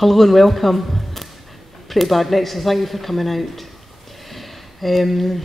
Hello and welcome. Pretty bad night, so thank you for coming out. Um,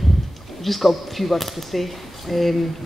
I've just got a few words to say. Um,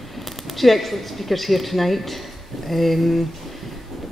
two excellent speakers here tonight. Um,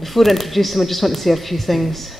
before I introduce them, I just want to say a few things.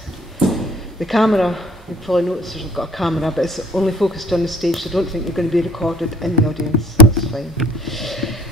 The camera, you probably noticed there's got a camera, but it's only focused on the stage, so I don't think you're going to be recorded in the audience. That's fine.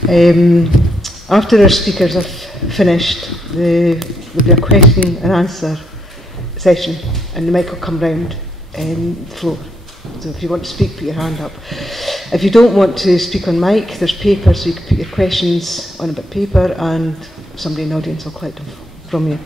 Um, after our speakers have finished, the, there'll be a question and answer session, and the mic will come round um, the floor. So if you want to speak, put your hand up. If you don't want to speak on mic, there's paper, so you can put your questions on a bit of paper, and somebody in the audience will collect them from you.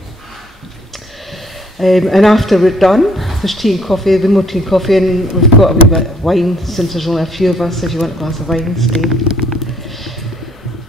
Um, and after we're done, there's tea and coffee, there'll be more tea and coffee, and we've got a wee bit of wine, since there's only a few of us, if you want a glass of wine, stay.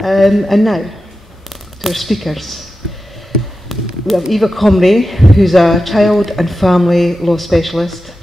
Um, and now, to our speakers. We have Eva Comrie, who's a child and family law specialist.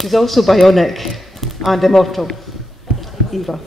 She's also bionic and immortal, Eva.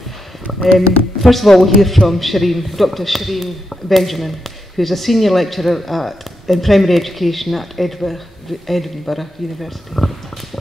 Um, first of all, we'll hear from Shereen, Dr. Shereen Benjamin, who's a senior lecturer at, in primary education at Edinburgh, Edinburgh University.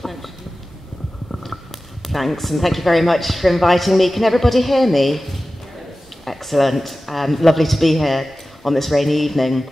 Thanks. Thanks, and thank you very much for inviting me. Can everybody hear me? Excellent. Um, lovely to be here on this rainy evening.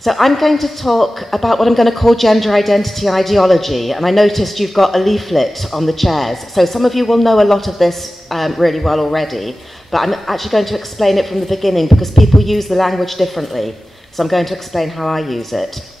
So I'm going to talk about what I'm going to call gender identity ideology, and I noticed you've got a leaflet on the chairs. So some of you will know a lot of this um, really well already, but I'm actually going to explain it from the beginning because people use the language differently. So I'm going to explain how I use it.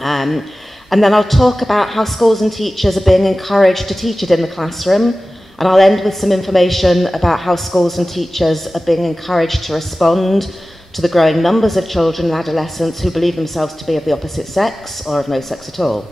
Um, and then I'll talk about how schools and teachers are being encouraged to teach it in the classroom. And I'll end with some information about how schools and teachers are being encouraged to respond to the growing numbers of children and adolescents who believe themselves to be of the opposite sex or of no sex at all.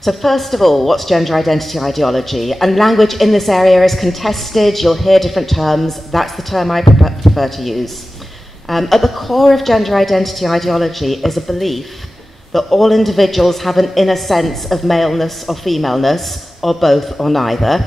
So first of all, what's gender identity ideology? And language in this area is contested. You'll hear different terms. That's the term I prefer to use. Um, at the core of gender identity ideology is a belief that all individuals have an inner sense of maleness or femaleness, or both or neither.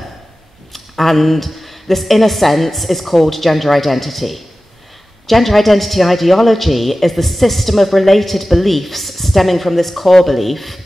And this inner sense is called gender identity. Gender identity ideology is the system of related beliefs stemming from this core belief.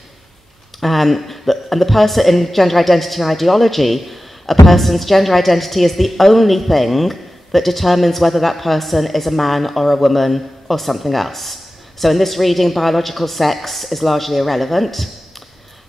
Um, and the person in gender identity ideology, a person's gender identity is the only thing that determines whether that person is a man or a woman or something else. So in this reading, biological sex is largely irrelevant.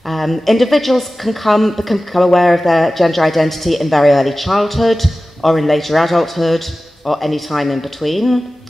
Um, individuals can, come, become aware of their gender identity in very early childhood or in later adulthood or any time in between.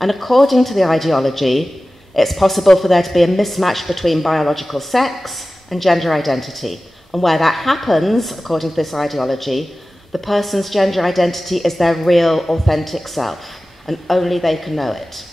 And according to the ideology, it's possible for there to be a mismatch between biological sex and gender identity. And where that happens, according to this ideology, the person's gender identity is their real, authentic self, and only they can know it.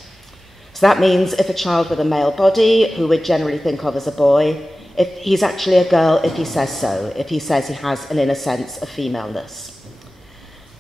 So that means if a child with a male body, who we'd generally think of as a boy, if he's actually a girl if he says so, if he says he has an inner sense of femaleness.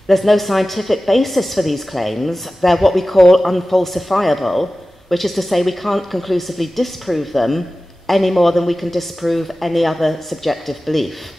There's no scientific basis for these claims. They're what we call unfalsifiable, which is to say we can't conclusively disprove them any more than we can disprove any other subjective belief.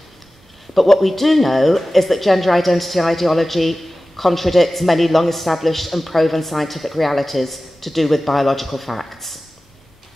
But what we do know is that gender identity ideology contradicts many long established and proven scientific realities to do with biological facts.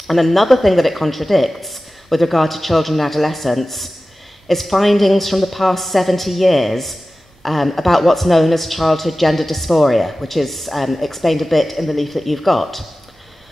And another thing that it contradicts with regard to children and adolescents is findings from the past 70 years um, about what's known as childhood gender dysphoria, which is um, explained a bit in the leaflet you've got.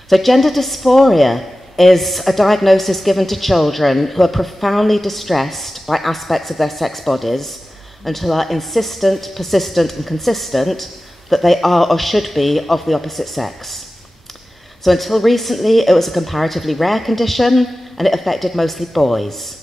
So, gender dysphoria is a diagnosis given to children who are profoundly distressed by aspects of their sex bodies who are insistent, persistent, and consistent that they are or should be of the opposite sex. So, until recently, it was a comparatively rare condition and it affected mostly boys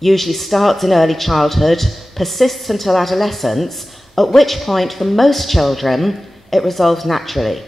usually starts in early childhood, persists until adolescence, at which point, for most children, it resolves naturally.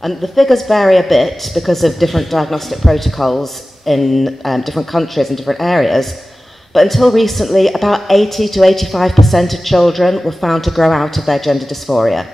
And the figures vary a bit because of different diagnostic protocols in um, different countries and different areas. But until recently, about 80 to 85% of children were found to grow out of their gender dysphoria,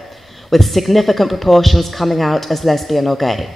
with significant proportions coming out as lesbian or gay.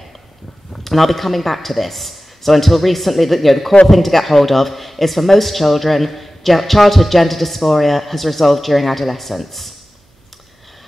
And I'll be coming back to this. So until recently, the, you know, the core thing to get hold of is for most children, childhood gender dysphoria has resolved during adolescence.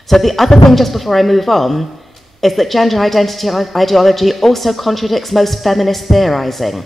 So the other thing, just before I move on, is that gender identity ideology also contradicts most feminist theorizing.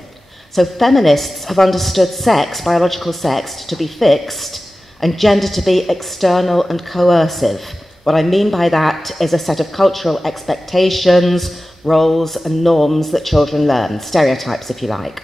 So feminists have understood sex, biological sex, to be fixed and gender to be external and coercive. What I mean by that is a set of cultural expectations, roles, and norms that children learn, stereotypes, if you like.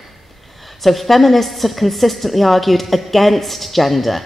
So feminists have consistently argued against gender.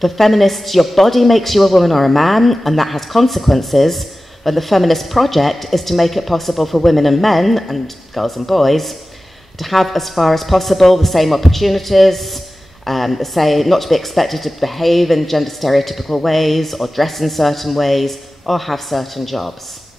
For feminists, your body makes you a woman or a man, and that has consequences. But the feminist project is to make it possible for women and men, and girls and boys, to have, as far as possible, the same opportunities, um, say, not to be expected to behave in gender stereotypical ways, or dress in certain ways, or have certain jobs.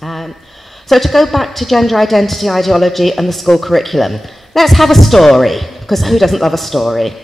Um, so to go back to gender identity ideology and the school curriculum, let's have a story, because who doesn't love a story?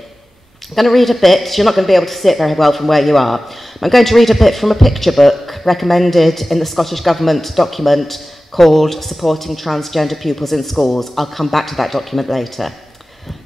I'm going to read a bit. You're not going to be able to see it very well from where you are. I'm going to read a bit from a picture book recommended in the Scottish Government document called Supporting Transgender Pupils in Schools. I'll come back to that document later.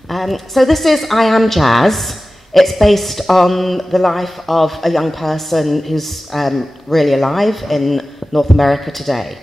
Um, so this is I Am Jazz. It's based on the life of a young person who's um, really alive in North America today.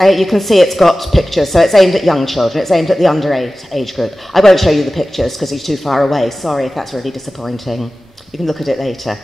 Uh, you can see it's got pictures, so it's aimed at young children, it's aimed at the under eight age group. I won't show you the pictures because he's too far away. Sorry if that's really disappointing. You can look at it later.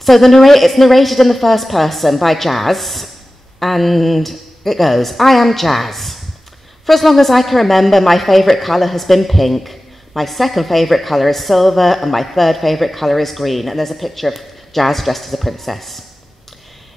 So the narrate, it's narrated in the first person by Jazz, and it goes I am Jazz. For as long as I can remember, my favourite colour has been pink. My second favourite colour is silver, and my third favourite colour is green. And there's a picture of Jazz dressed as a princess.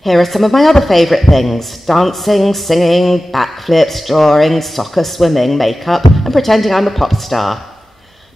Here are some of my other favourite things dancing, singing, backflips, drawing, soccer, swimming, makeup, and pretending I'm a pop star.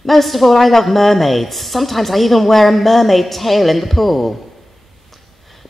Most of all, I love mermaids. Sometimes I even wear a mermaid tail in the pool.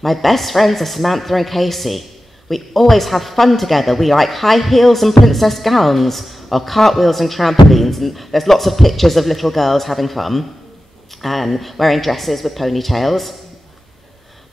My best friends are Samantha and Casey. We always have fun together. We like high heels and princess gowns, or cartwheels and trampolines, and there's lots of pictures of little girls having fun, and wearing dresses with ponytails.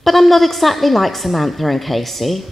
But I'm not exactly like Samantha and Casey.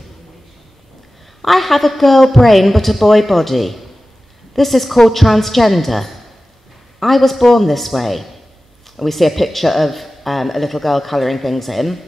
I have a girl brain but a boy body. This is called transgender. I was born this way. And we see a picture of um, a little girl colouring things in.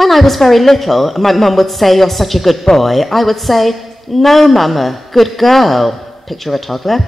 When I was very little, my mum would say, You're such a good boy, I would say, No, mama, good girl. Picture of a toddler.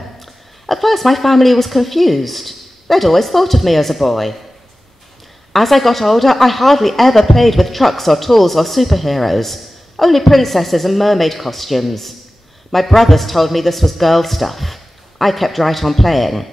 At first, my family was confused. They'd always thought of me as a boy. As I got older, I hardly ever played with trucks or tools or superheroes, only princesses and mermaid costumes. My brothers told me this was girl stuff. I kept right on playing.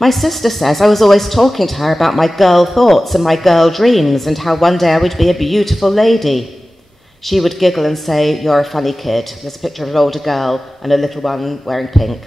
My sister says I was always talking to her about my girl thoughts and my girl dreams and how one day I would be a beautiful lady. She would giggle and say, You're a funny kid. There's a picture of an older girl and a little one wearing pink.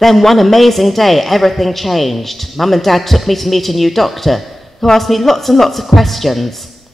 Then one amazing day, everything changed. Mum and Dad took me to meet a new doctor who asked me lots and lots of questions.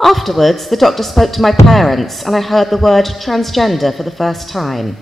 Afterwards, the doctor spoke to my parents and I heard the word transgender for the first time.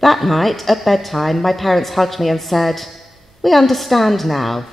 That night, at bedtime, my parents hugged me and said, We understand now.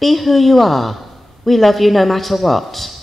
Be who you are. We love you no matter what.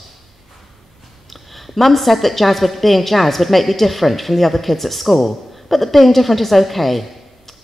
Mum said that jazz would, being jazz would make me different from the other kids at school, but that being different is okay.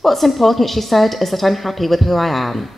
What's important, she said, is that I'm happy with who I am.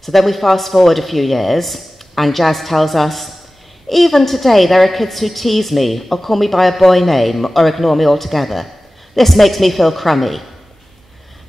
So then we fast forward a few years, and Jazz tells us, even today there are kids who tease me or call me by a boy name or ignore me altogether. This makes me feel crummy.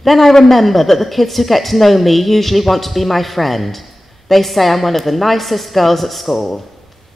Then I remember that the kids who get to know me usually want to be my friend. They say I'm one of the nicest girls at school.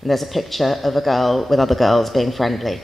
And there's a picture of a girl with other girls being friendly.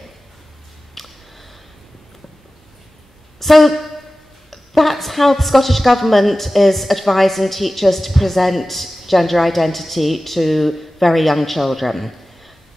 So that's how the Scottish Government is advising teachers to present gender identity to very young children.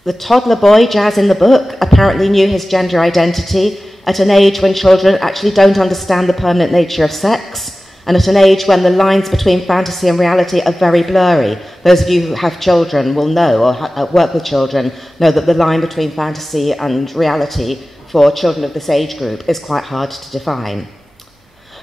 The toddler boy, Jazz in the book, apparently knew his gender identity at an age when children actually don't understand the permanent nature of sex, and at an age when the lines between fantasy and reality are very blurry. Those of you who have children will know, or ha- uh, work with children, know that the line between fantasy and reality for children of this age group is quite hard to define.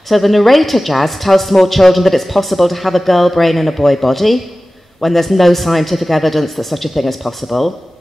So the narrator, Jazz, tells small children that it's possible to have a girl brain in a boy body when there's no scientific evidence that such a thing is possible.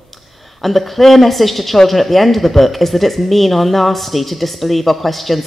And the clear message to children at the end of the book is that it's mean or nasty to disbelieve or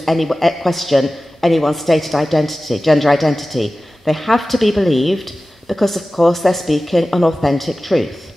any, eh, question anyone's stated identity, gender identity. They have to be believed because, of course, they're speaking an authentic truth.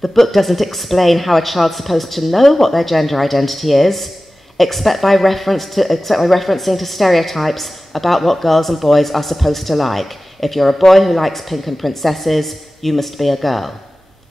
The book doesn't explain how a child's supposed to know what their gender identity is, except by, reference to, except by referencing to stereotypes about what girls and boys are supposed to like. If you're a boy who likes pink and princesses, you must be a girl,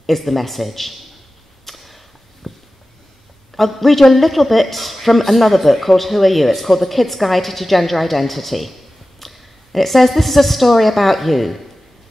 is the message. I'll read you a little bit from another book called Who Are You? It's called The Kid's Guide to Gender Identity. And it says, This is a story about you.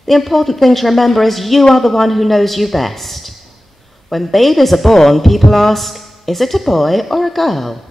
The important thing to remember is you are the one who knows you best. When babies are born, people ask, Is it a boy or a girl?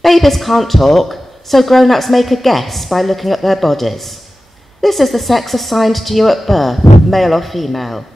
Babies can't talk, so grown ups make a guess by looking at their bodies. This is the sex assigned to you at birth, male or female.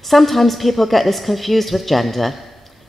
Sometimes people get this confused with gender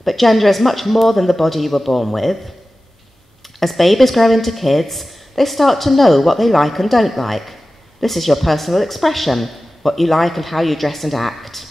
but gender is much more than the body you were born with. As babies grow into kids, they start to know what they like and don't like. This is your personal expression, what you like and how you dress and act.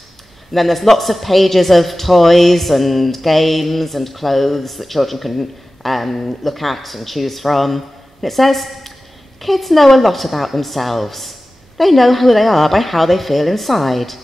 And then there's lots of pages of toys and games and clothes that children can um, look at and choose from. And it says, kids know a lot about themselves. They know who they are by how they feel inside.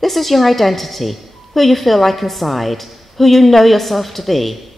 This is your identity, who you feel like inside who you know yourself to be.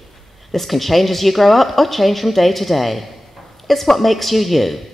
This can change as you grow up or change from day to day. It's what makes you you.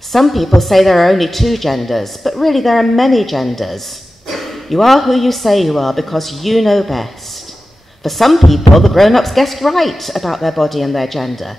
Some people say there are only two genders, but really there are many genders. You are who you say you are because you know best. For some people, the grown ups guessed right about their body and their gender.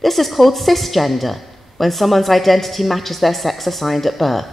This is called cisgender, when someone's identity matches their sex assigned at birth.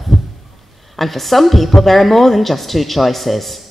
And for some people, there are more than just two choices.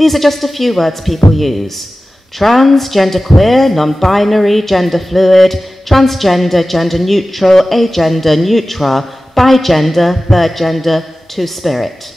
These are just a few words people use. Trans, genderqueer, non-binary, gender fluid, transgender, gender neutral, agender, neutrois, bigender, third gender, two-spirit.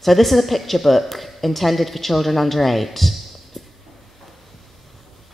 So this is a picture book intended for children under eight.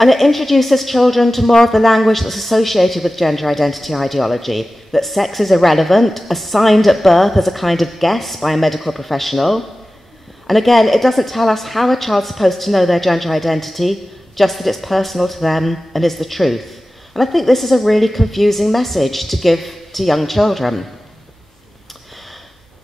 And it introduces children to more of the language that's associated with gender identity ideology, that sex is irrelevant, assigned at birth as a kind of guess by a medical professional, and again, it doesn't tell us how a child's supposed to know their gender identity, just that it's personal to them and is the truth. And I think this is a really confusing message to give to young children.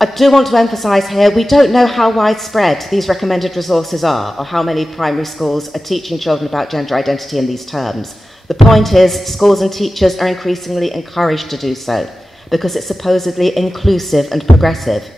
I do want to emphasise here we don't know how widespread these recommended resources are or how many primary schools are teaching children about gender identity in these terms. The point is, schools and teachers are increasingly encouraged to do so because it's supposedly inclusive and progressive.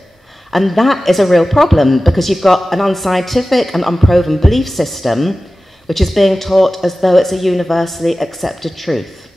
And that is a real problem because you've got an unscientific and unproven belief system which is being taught as though it's a universally accepted truth.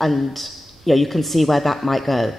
And you, know, you can see where that might go.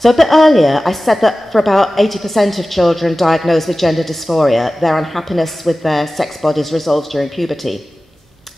So a bit earlier, I said that for about 80% of children diagnosed with gender dysphoria, their unhappiness with their sex bodies resolves during puberty.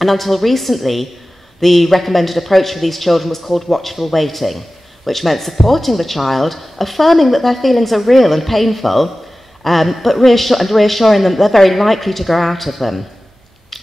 And until recently, the recommended approach for these children was called watchful waiting which meant supporting the child, affirming that their feelings are real and painful, um, but and reassuring them they're very likely to grow out of them.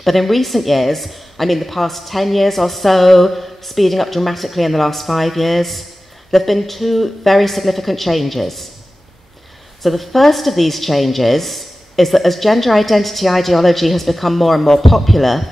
But in recent years, I mean the past 10 years or so, speeding up dramatically in the last five years, there have been two very significant changes. So the first of these changes is that as gender identity ideology has become more and more popular,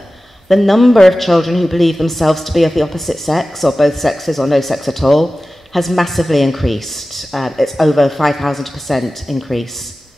the number of children who believe themselves to be of the opposite sex, or both sexes, or no sex at all, has massively increased. Uh, it's over 5,000% increase.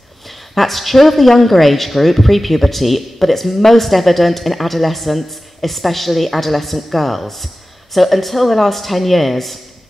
That's true of the younger age group, pre-puberty, but it's most evident in adolescents, especially adolescent girls. So until the last 10 years,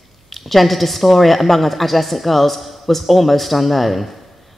gender dysphoria among adolescent girls was almost unknown.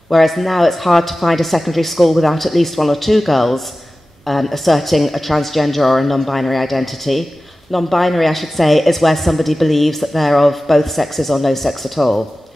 Whereas now it's hard to find a secondary school without at least one or two girls um, asserting a transgender or a non-binary identity. Non-binary, I should say, is where somebody believes that they're of both sexes or no sex at all,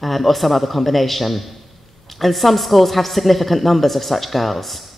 um, or some other combination. And some schools have significant numbers of such girls.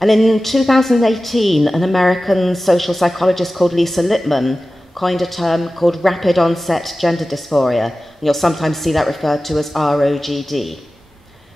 And in 2018, an American social psychologist called Lisa Littman coined a term called rapid onset gender dysphoria, and you'll sometimes see that referred to as ROGD,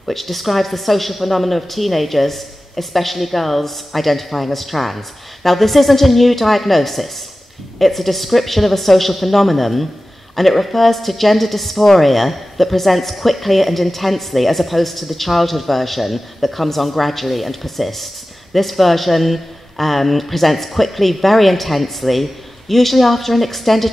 which describes the social phenomenon of teenagers, especially girls, identifying as trans. Now, this isn't a new diagnosis. It's a description of a social phenomenon, and it refers to gender dysphoria that presents quickly and intensely as opposed to the childhood version that comes on gradually and persists. This version um, presents quickly, very intensely, usually after an extended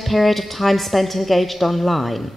period of time spent engaged online.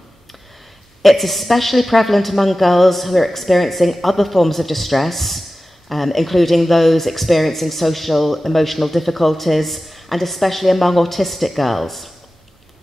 It's especially prevalent among girls who are experiencing other forms of distress, um, including those experiencing social, emotional difficulties, and especially among autistic girls.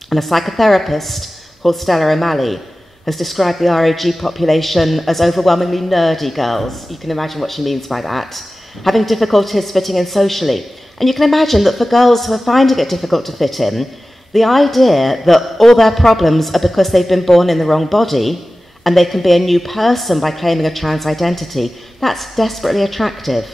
And a psychotherapist called Stella O'Malley has described the ROG population as overwhelmingly nerdy girls. You can imagine what she means by that. Having difficulties fitting in socially. And you can imagine that for girls who are finding it difficult to fit in, the idea that all their problems are because they've been born in the wrong body and they can be a new person by claiming a trans identity, that's desperately attractive.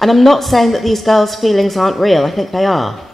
And I'm not saying that these girls' feelings aren't real, I think they are.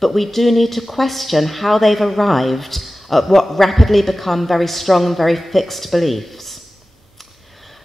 But we do need to question how they've arrived at what rapidly become very strong and very fixed beliefs.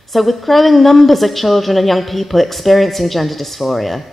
So, with growing numbers of children and young people experiencing gender dysphoria,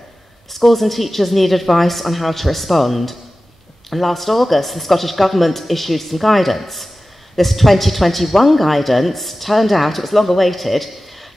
schools and teachers need advice on how to respond. And last August, the Scottish Government issued some guidance. This 2021 guidance turned out, it was long awaited,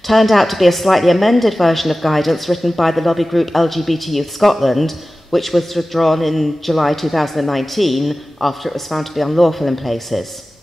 turned out to be a slightly amended version of guidance written by the lobby group LGBT Youth Scotland, which was withdrawn in July 2019 after it was found to be unlawful in places.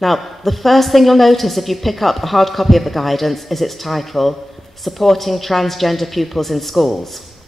Now, the first thing you'll notice if you pick up a hard copy of the guidance is its title, Supporting Transgender Pupils in Schools.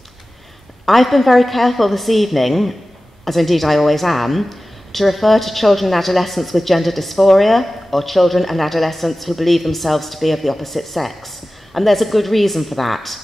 I've been very careful this evening as indeed I always am, to refer to children and adolescents with gender dysphoria or children and adolescents who believe themselves to be of the opposite sex. And there's a good reason for that.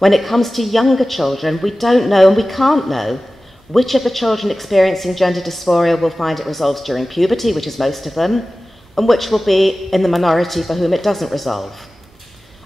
When it comes to younger children, we don't know and we can't know which of the children experiencing gender dysphoria will find it resolves during puberty, which is most of them, and which will be in the minority for whom it doesn't resolve.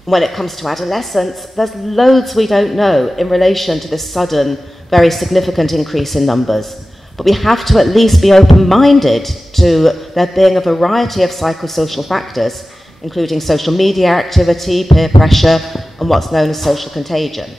When it comes to adolescents, there's loads we don't know in relation to this sudden very significant increase in numbers. But we have to at least be open minded to there being a variety of psychosocial factors, including social media activity, peer pressure, and what's known as social contagion.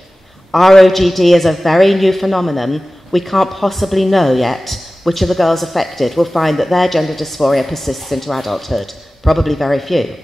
ROGD is a very new phenomenon. We can't possibly know yet which of the girls affected will find that their gender dysphoria persists into adulthood. Probably very few.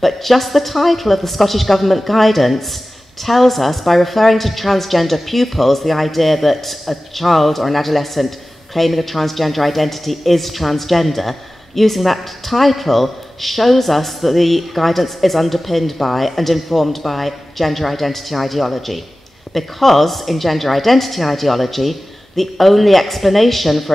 But just the title of the Scottish Government guidance tells us by referring to transgender pupils, the idea that a child or an adolescent claiming a transgender identity is transgender, using that title shows us that the guidance is underpinned by and informed by gender identity ideology. Because in gender identity ideology, the only explanation for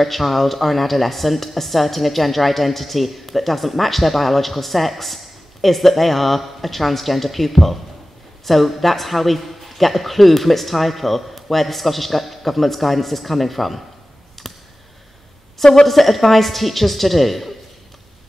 a child or an adolescent asserting a gender identity that doesn't match their biological sex is that they are a transgender pupil. So that's how we get the clue from its title where the Scottish Government's guidance is coming from. So what does it advise teachers to do?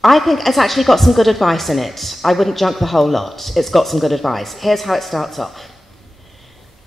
I think it's actually got some good advice in it. I wouldn't junk the whole lot. It's got some good advice. Here's how it starts off.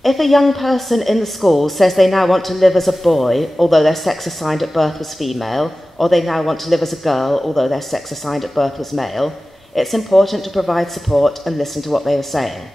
If a young person in the school says they now want to live as a boy, although their sex assigned at birth was female, or they now want to live as a girl, although their sex assigned at birth was male, it's important to provide support and listen to what they are saying.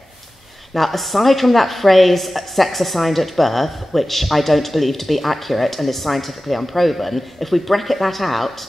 Now, aside from that phrase, sex assigned at birth, which I don't believe to be accurate and is scientifically unproven, if we bracket that out,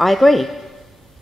I agree.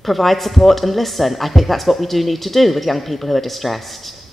Provide support and listen. I think that's what we do need to do with young people who are distressed.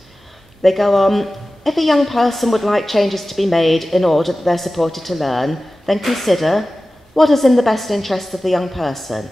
They go on, if a young person would like changes to be made in order that they're supported to learn, then consider what is in the best interest of the young person.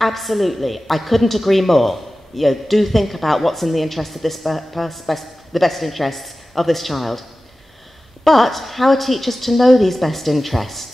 Absolutely. I couldn't agree more. You know, do think about what's in the interest of this person the best interests of this child. But how are teachers to know these best interests?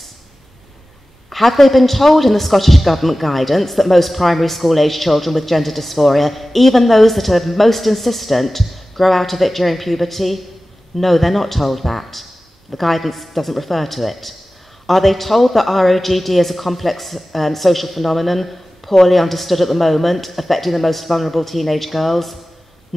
Have they been told in the Scottish Government guidance that most primary school age children with gender dysphoria, even those that are most insistent, grow out of it during puberty? No, they're not told that. The guidance doesn't refer to it. Are they told that ROGD is a complex um, social phenomenon, poorly understood at the moment, affecting the most vulnerable teenage girls?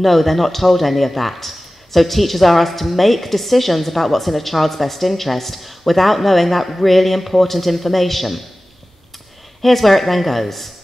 No, they're not told any of that. So teachers are asked to make decisions about what's in a child's best interest without knowing that really important information. Here's where it then goes.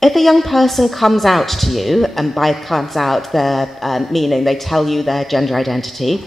If a young person comes out to you, and by comes out, their um, meaning they tell you their gender identity,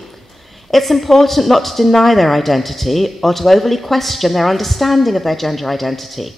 it's important not to deny their identity or to overly question their understanding of their gender identity.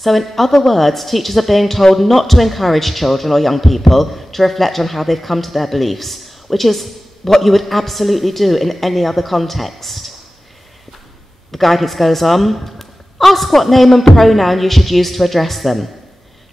So, in other words, teachers are being told not to encourage children or young people to reflect on how they've come to their beliefs, which is what you would absolutely do in any other context. The guidance goes on ask what name and pronoun you should use to address them.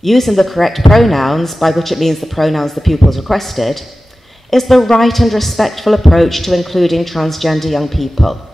using the correct pronouns, by which it means the pronouns the pupils requested, is the right and respectful approach to including transgender young people.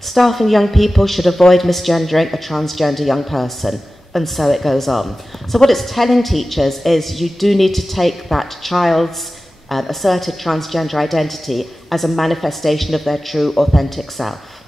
Staff and young people should avoid misgendering a transgender young person, and so it goes on. So, what it's telling teachers is you do need to take that child's um, asserted transgender identity as a manifestation of their true, authentic self.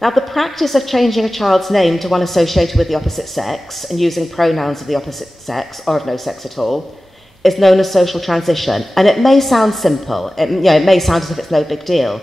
Now, the practice of changing a child's name to one associated with the opposite sex and using pronouns of the opposite sex or of no sex at all is known as social transition. And it may sound simple, it, you know, it may sound as if it's no big deal.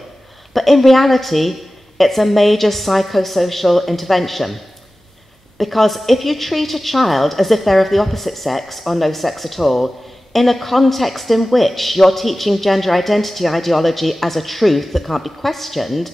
But in reality, it's a major psychosocial intervention. Because if you treat a child as if they're of the opposite sex or no sex at all, in a context in which you're teaching gender identity ideology as a truth that can't be questioned,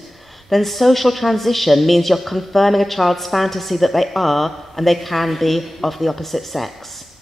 then social transition means you're confirming a child's fantasy that they are and they can be of the opposite sex.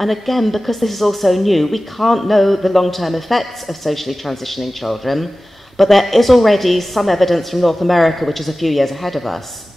And again, because this is also new, we can't know the long term effects of socially transitioning children, but there is already some evidence from North America, which is a few years ahead of us,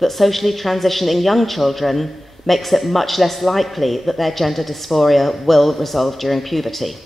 that socially transitioning young children makes it much less likely that their gender dysphoria will resolve during puberty.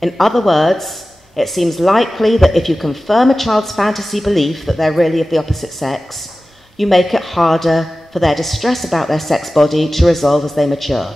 In other words, it seems likely that if you confirm a child's fantasy belief that they're really of the opposite sex, you make it harder for their distress about their sex body to resolve as they mature.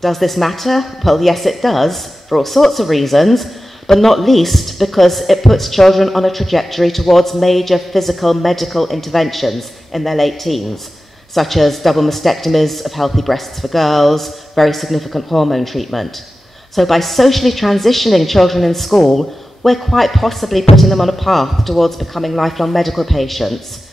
Does this matter? Well, yes, it does, for all sorts of reasons, but not least because it puts children on a trajectory towards major physical medical interventions in their late teens such as double mastectomies of healthy breasts for girls, very significant hormone treatment. So, by socially transitioning children in school, we're quite possibly putting them on a path towards becoming lifelong medical patients.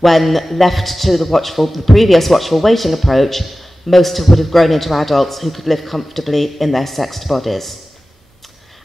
When left to the, watchful, the previous watchful waiting approach, most would have grown into adults who could live comfortably in their sexed bodies.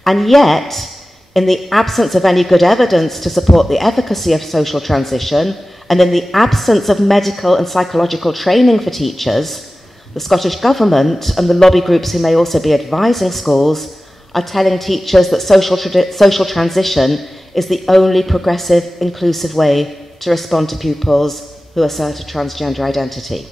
And yet, in the absence of any good evidence to support the efficacy of social transition, and in the absence of medical and psychological training for teachers, the Scottish Government and the lobby groups who may also be advising schools are telling teachers that social, social transition is the only progressive, inclusive way to respond to pupils who assert a transgender identity.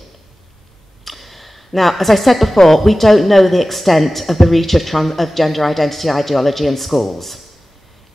Now, as I said before, we don't know the extent of the reach of, of gender identity ideology in schools.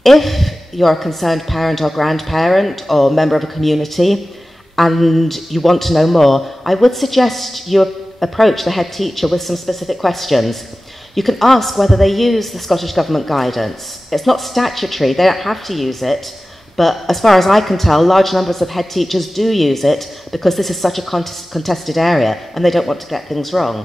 If you're a concerned parent or grandparent or member of a community and you want to know more, I would suggest you approach the head teacher with some specific questions. You can ask whether they use the Scottish Government guidance. It's not statutory, they don't have to use it, but as far as I can tell, large numbers of head teachers do use it because this is such a contested area and they don't want to get things wrong.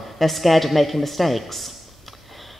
They're scared of making mistakes.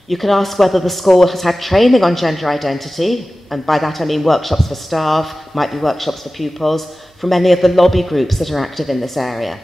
You can ask whether the school has had training on gender identity, and by that I mean workshops for staff, might be workshops for pupils, from any of the lobby groups that are active in this area.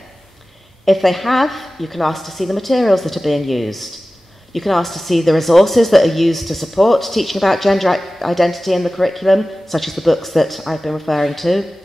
If they have, you can ask to see the materials that are being used. You can ask to see the resources that are used to support teaching about gender identity in the curriculum, such as the books that I've been referring to.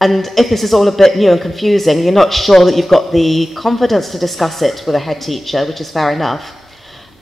And if this is all a bit new and confusing, you're not sure that you've got the confidence to discuss it with a head teacher, which is fair enough,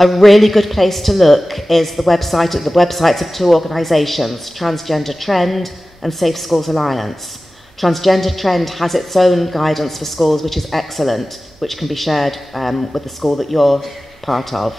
a really good place to look is the website the websites of two organisations, Transgender Trend and Safe Schools Alliance. Transgender Trend has its own guidance for schools, which is excellent, which can be shared um, with the school that you're part of.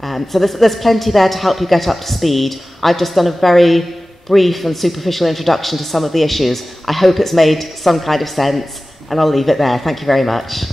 Um, so there's, there's plenty there to help you get up to speed. I've just done a very brief and superficial introduction to some of the issues. I hope it's made some kind of sense, and I'll leave it there. Thank you very much.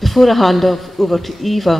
Before I hand off over to Eva,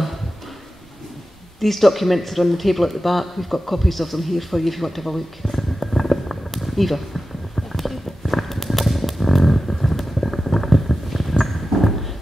these documents are on the table at the back. We've got copies of them here for you if you want to have a look. Eva.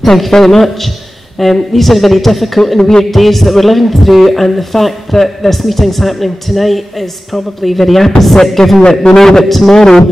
Thank you very much. Um, these are very difficult and weird days that we're living through, and the fact that this meeting's happening tonight is probably very apposite, given that we know that tomorrow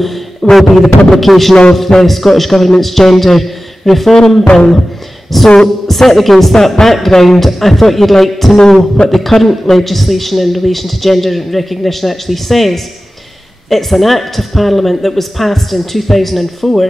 will be the publication of the Scottish Government's Gender Reform Bill. So, set against that background, I thought you'd like to know what the current legislation in relation to gender recognition actually says. It's an Act of Parliament that was passed in 2004,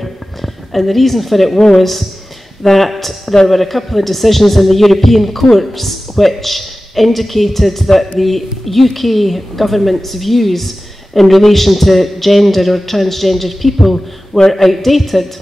and the reason for it was that there were a couple of decisions in the European courts which indicated that the UK government's views in relation to gender or transgendered people were outdated.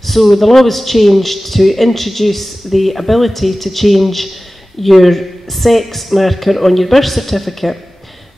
So the law was changed to introduce the ability to change your sex marker on your birth certificate.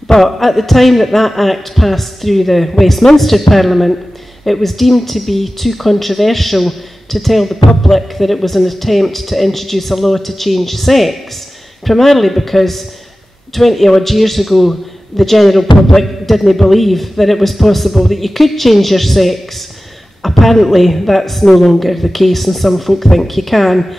But at the time that that Act passed through the Westminster Parliament, it was deemed to be too controversial to tell the public that it was an attempt to introduce a law to change sex, primarily because 20 odd years ago the general public didn't believe that it was possible that you could change your sex. Apparently, that's no longer the case, and some folk think you can.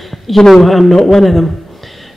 You know, I'm not one of them.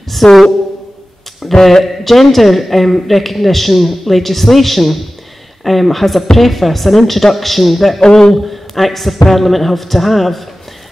So, the gender um, recognition legislation um, has a preface, an introduction that all Acts of Parliament have to have.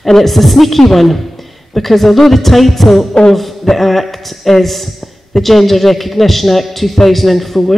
And it's a sneaky one, because although the title of the Act is the Gender Recognition Act 2004,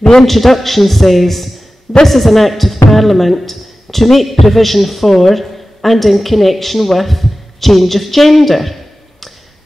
the introduction says, This is an Act of Parliament to make provision for and in connection with change of gender.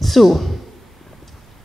So,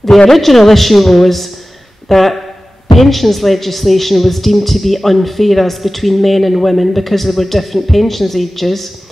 the original issue was that pensions legislation was deemed to be unfair as between men and women because there were different pensions ages.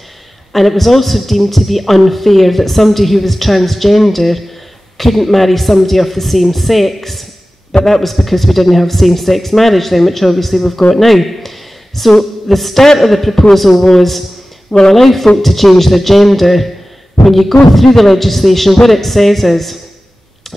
And it was also deemed to be unfair that somebody who was transgender couldn't marry somebody of the same sex. But that was because we didn't have same sex marriage then, which obviously we've got now. So the start of the proposal was we'll allow folk to change their gender. When you go through the legislation, what it says is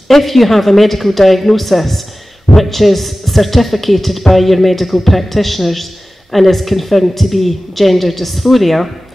if you have a medical diagnosis which is certificated by your medical practitioners and is confirmed to be gender dysphoria,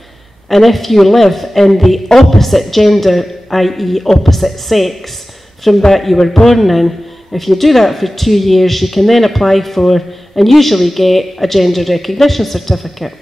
and if you live in the opposite gender, i.e., opposite sex, from that you were born in, if you do that for two years, you can then apply for and usually get a gender recognition certificate.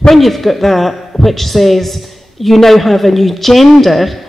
When you've got that, which says you now have a new gender,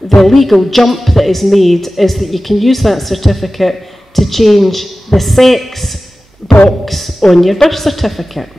the legal jump that is made is that you can use that certificate to change the sex box on your birth certificate.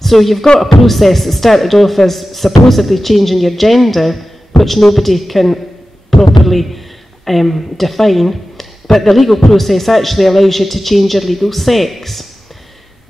So you've got a process that started off as supposedly changing your gender, which nobody can properly um, define, but the legal process actually allows you to change your legal sex.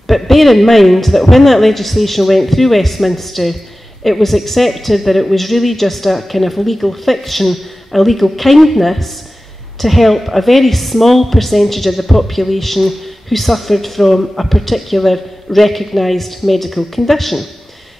But bear in mind that when that legislation went through Westminster, it was accepted that it was really just a kind of legal fiction, a legal kindness to help a very small percentage of the population who suffered from a particular recognised medical condition.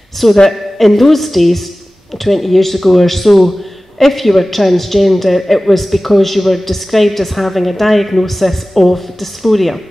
So that in those days, 20 years ago or so, if you were transgender, it was because you were described as having a diagnosis of dysphoria.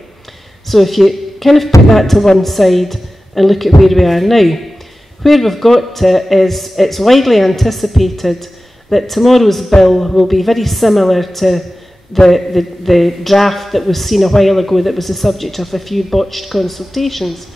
So if you kind of put that to one side and look at where we are now, where we've got to is it's widely anticipated that tomorrow's bill will be very similar to the, the, the draft that was seen a while ago that was the subject of a few botched consultations.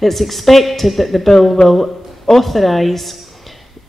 It's expected that the bill will authorise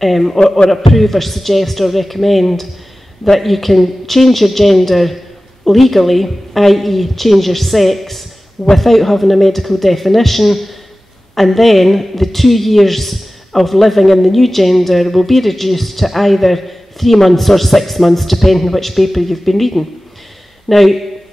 um, or, or approve or suggest or recommend that you can change your gender legally, i.e. change your sex, without having a medical definition, and then the two years of living in the new gender will be reduced to either three months or six months, depending on which paper you've been reading. Now,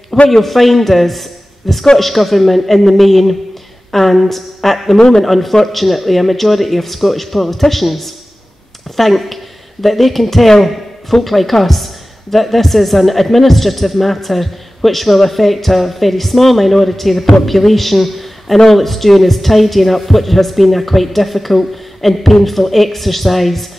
what you'll find is the Scottish Government in the main, and at the moment, unfortunately, a majority of Scottish politicians think that they can tell folk like us that this is an administrative matter which will affect a very small minority of the population and all it's doing is tidying up what has been a quite difficult and painful exercise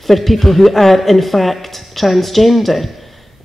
for people who are in fact transgender.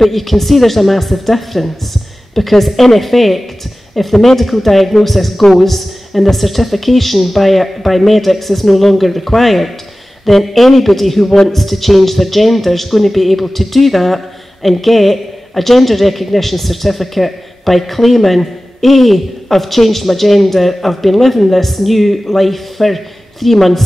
But you can see there's a massive difference because in effect, if the medical diagnosis goes and the certification by, by medics is no longer required, then anybody who wants to change their gender is going to be able to do that and get a gender recognition certificate by claiming, A, I've changed my gender, I've been living this new life for three months,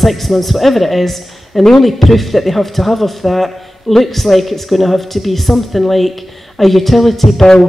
six months, whatever it is, and the only proof that they have to have of that looks like it's going to have to be something like a utility bill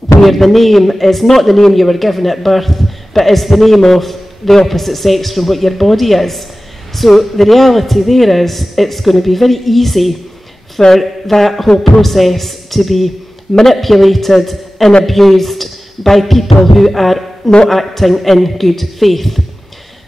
where the name is not the name you were given at birth, but is the name of the opposite sex from what your body is. So the reality there is it's going to be very easy for that whole process to be manipulated and abused by people who are not acting in good faith.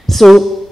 So,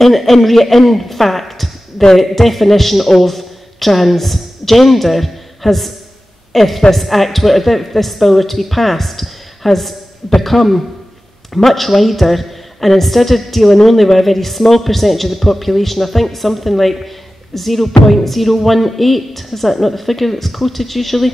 in, in, in fact, the definition of transgender has, if this act were, if this bill were to be passed, has become much wider. And instead of dealing only with a very small percentage of the population, I think something like 0.018, is that not the figure that's quoted usually?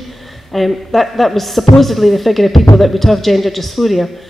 Um, that, that was supposedly the figure of people that would have gender dysphoria.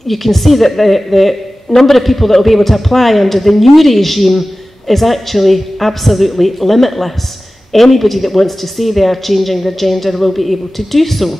You can see that the, the number of people that will be able to apply under the new regime is actually absolutely limitless. Anybody that wants to say they are changing their gender will be able to do so.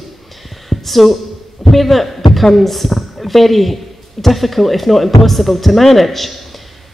So, where that becomes very difficult, if not impossible, to manage,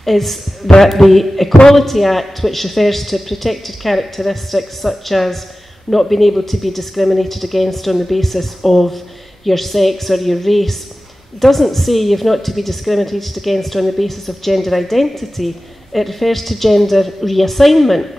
is that the Equality Act, which refers to protected characteristics such as not being able to be discriminated against on the basis of your sex or your race, doesn't say you've not to be discriminated against on the basis of gender identity. It refers to gender reassignment.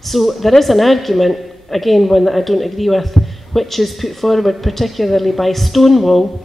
So there is an argument, again, one that I don't agree with, which is put forward particularly by Stonewall,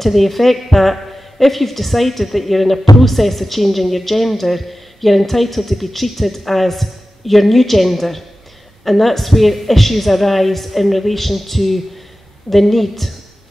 to the effect that if you've decided that you're in a process of changing your gender, you're entitled to be treated as your new gender. And that's where issues arise in relation to the need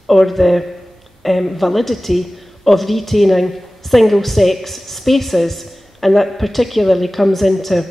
or the um, validity of retaining single sex spaces, and that particularly comes into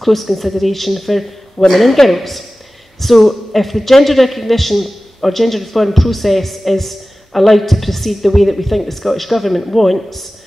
close consideration for women and girls. So, if the gender recognition or gender reform process is allowed to proceed the way that we think the Scottish Government wants,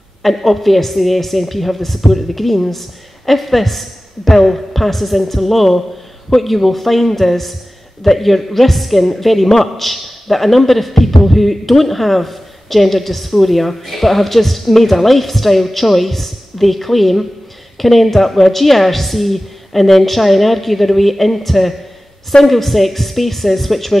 and obviously the SNP have the support of the Greens, if this bill passes into law, what you will find is that you're risking very much that a number of people who don't have gender dysphoria but have just made a lifestyle choice, they claim, can end up with a GRC and then try and argue their way into single sex spaces which were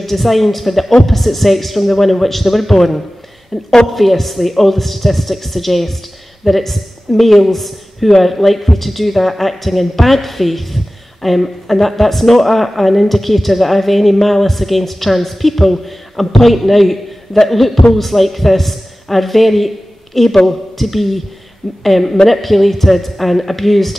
designed for the opposite sex from the one in which they were born. And obviously, all the statistics suggest that it's males who are likely to do that acting in bad faith. Um, and that, that's not a, an indicator that I have any malice against trans people. I'm pointing out that loopholes like this are very able to be um, manipulated and abused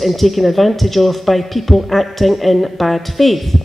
and taken advantage of by people acting in bad faith.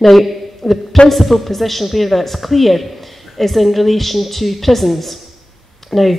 Now, the principal position where that's clear is in relation to prisons. Now,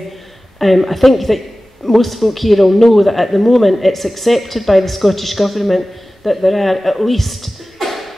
um, I think that most folk here will know that at the moment it's accepted by the Scottish Government that there are at least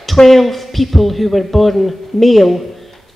12 people who were born male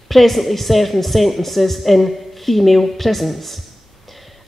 presently serving sentences in female prisons.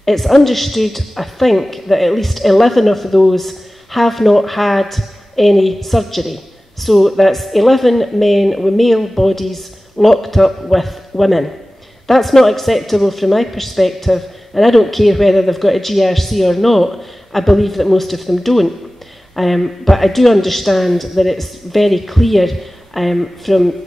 It's understood, I think, that at least 11 of those have not had any surgery. So that's 11 men with male bodies locked up with women. That's not acceptable from my perspective, and I don't care whether they've got a GRC or not. I believe that most of them don't. Um, but I do understand that it's very clear um, from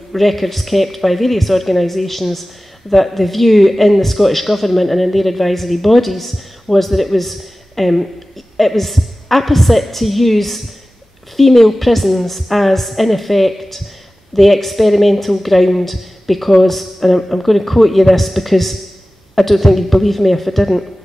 records kept by various organisations that the view in the Scottish Government and in their advisory bodies was that it was, um, it was apposite to use female prisons as, in effect, the experimental ground because, and I'm, I'm going to quote you this because I don't think you'd believe me if I didn't.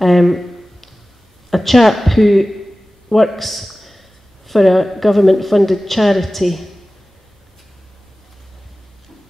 Um, a chap who works for a government funded charity.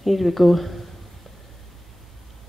Here we go.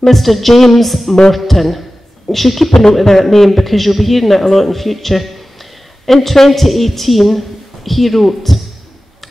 Mr. James Morton. You should keep a note of that name because you'll be hearing it a lot in future. In 2018, he wrote,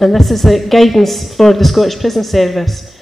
and this is a guidance for the Scottish Prison Service.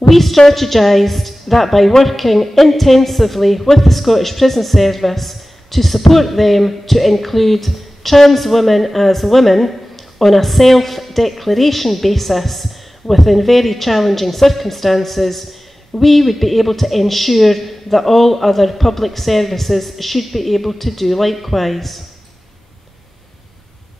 We strategised that by working intensively with the Scottish Prison Service to support them to include trans women as women on a self declaration basis within very challenging circumstances, we would be able to ensure that all other public services should be able to do likewise.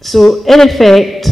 So, in effect,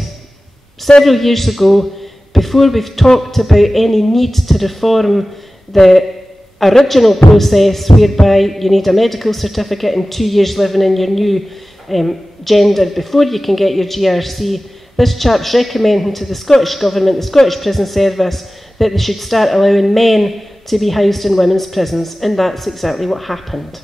several years ago, before we've talked about any need to reform the original process whereby you need a medical certificate and two years living in your new um, gender before you can get your GRC, this chap's recommending to the Scottish Government, the Scottish Prison Service, that they should start allowing men to be housed in women's prisons, and that's exactly what happened.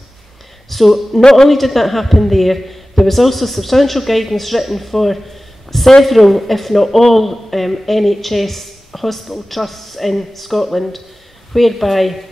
So not only did that happen there, there was also substantial guidance written for several, if not all, um, NHS hospital trusts in Scotland, whereby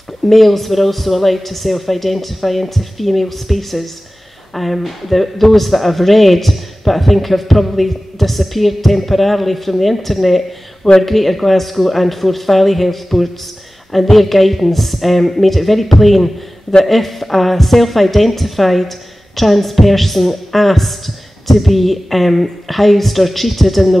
males were also allowed to self-identify into female spaces. Um, the, those that I've read, but I think have probably disappeared temporarily from the internet, were Greater Glasgow and Forth Valley Health Boards, and their guidance um, made it very plain that if a self-identified trans person asked to be um, housed or treated in the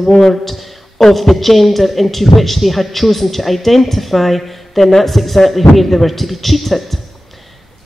ward of the gender into which they had chosen to identify, then that's exactly where they were to be treated.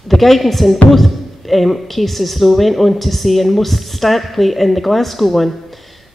The guidance in both um, cases, though, went on to say, and most starkly in the Glasgow one,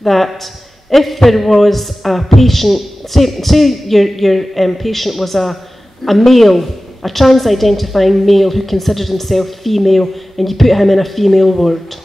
that if there was a patient, say, say your, your um, patient was a, a male, a trans identifying male who considered himself female, and you put him in a female ward.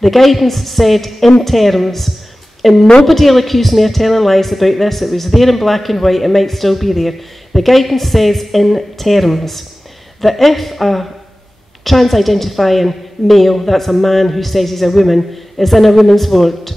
The guidance said in terms, and nobody will accuse me of telling lies about this, it was there in black and white, it might still be there. The guidance says in terms that if a trans identifying male, that's a man who says he's a woman, is in a woman's ward,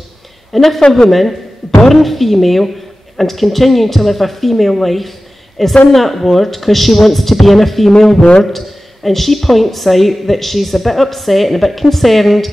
and if a woman, born female and continuing to live a female life, is in that ward because she wants to be in a female ward, and she points out that she's a bit upset and a bit concerned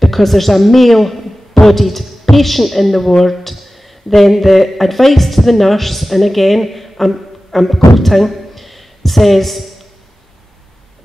because there's a male bodied patient in the ward, then the advice to the nurse, and again, I'm I'm quoting, says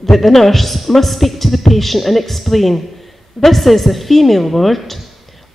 that the nurse must speak to the patient and explain this is a female ward,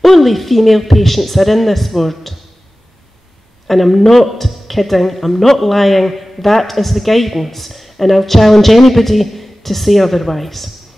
only female patients are in this ward. And I'm not kidding, I'm not lying, that is the guidance, and I'll challenge anybody to say otherwise.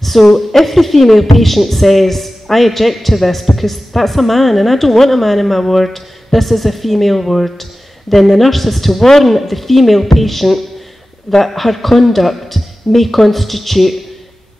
So if the female patient says, I object to this because that's a man and I don't want a man in my ward, this is a female ward, then the nurse is to warn the female patient that her conduct may constitute,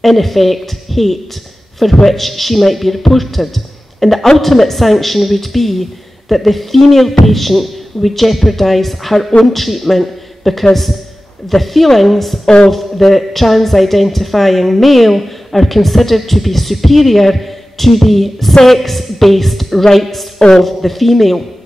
in effect, hate for which she might be reported. And the ultimate sanction would be that the female patient would jeopardise her own treatment because the feelings of the trans identifying male are considered to be superior to the sex based rights of the female.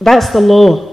That's the law.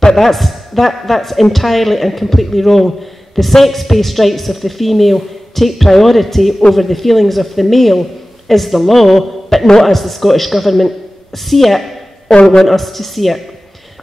But that's, that, that's entirely and completely wrong. The sex-based rights of the female take priority over the feelings of the male is the law, but not as the Scottish Government see it or want us to see it.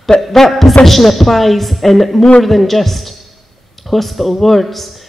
But that position applies in more than just hospital wards.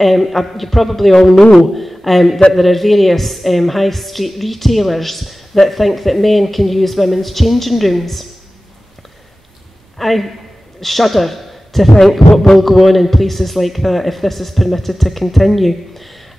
Um, you probably all know um, that there are various um, high street retailers that think that men can use women's changing rooms. I shudder to think what will go on in places like that if this is permitted to continue.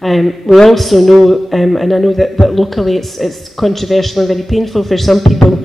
Um, we also know, um, and I know that, that locally it's, it's controversial and very painful for some people,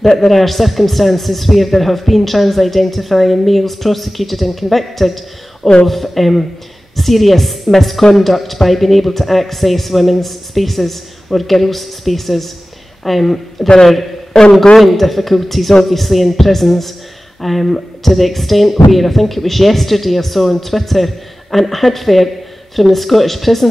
that there are circumstances where there have been trans-identifying males prosecuted and convicted of um, serious misconduct by being able to access women's spaces or girls' spaces. Um, there are ongoing difficulties, obviously, in prisons um, to the extent where I think it was yesterday I saw on Twitter an advert from the Scottish Prison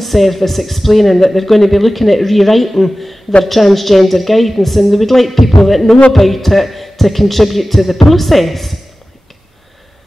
Service explaining that they're going to be looking at rewriting their transgender guidance and they would like people that know about it to contribute to the process.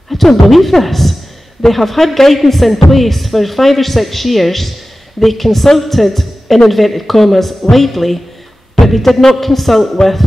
I don't believe this. They have had guidance in place for five or six years. They consulted, in inverted commas, widely, but they did not consult with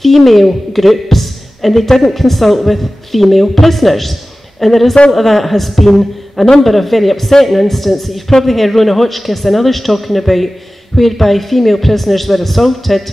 female groups and they didn't consult with female prisoners. And the result of that has been a number of very upsetting incidents that you've probably heard Rhona Hotchkiss and others talking about, whereby female prisoners were assaulted.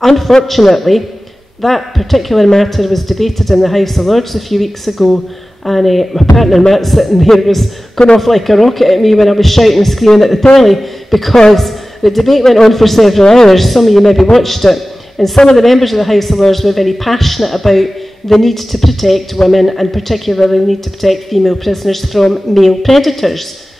Unfortunately, that particular matter was debated in the House of Lords a few weeks ago, and uh, my partner Matt sitting there was going off like a rocket at me when I was shouting and screaming at the telly because the debate went on for several hours. Some of you maybe watched it. And some of the members of the House of Lords were very passionate about the need to protect women and particularly the need to protect female prisoners from male predators.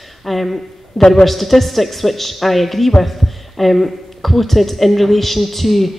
Um, there were statistics which I agree with um, quoted in relation to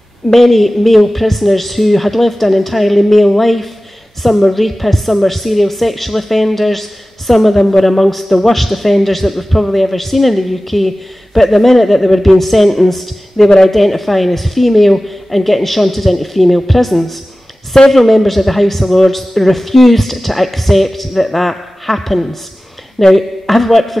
many male prisoners who had lived an entirely male life Some were rapists, some were serial sexual offenders, some of them were amongst the worst offenders that we've probably ever seen in the UK. But the minute that they were being sentenced, they were identifying as female and getting shunted into female prisons. Several members of the House of Lords refused to accept that that happens. Now, I've worked for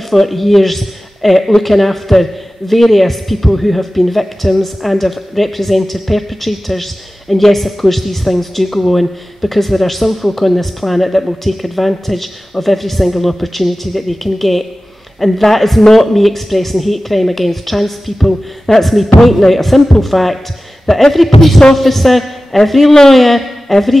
40 years uh, looking after various people who have been victims and have represented perpetrators. And yes, of course, these things do go on because there are some folk on this planet that will take advantage of every single opportunity that they can get. And that is not me expressing hate crime against trans people. That's me pointing out a simple fact that every police officer, every lawyer, every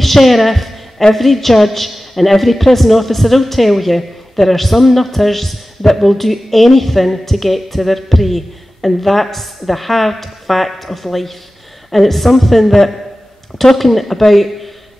sheriff, every judge, and every prison officer will tell you there are some nutters that will do anything to get to their prey. And that's the hard fact of life. And it's something that, talking about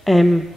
um,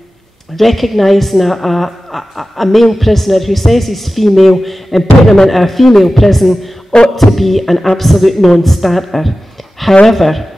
recognising a, a, a, male prisoner who says he's female and putting him into a female prison ought to be an absolute non-starter. However,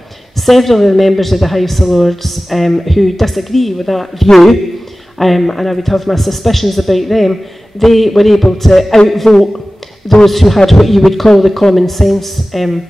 several of the members of the House of Lords um, who disagree with that view, um, and I would have my suspicions about them, they were able to outvote those who had what you would call the common sense um,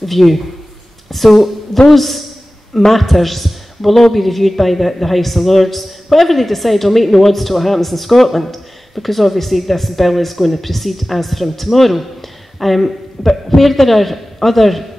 view. So those matters will all be reviewed by the, the House of Lords. Whatever they decide will make no odds to what happens in Scotland, because obviously this bill is going to proceed as from tomorrow. Um, but where there are other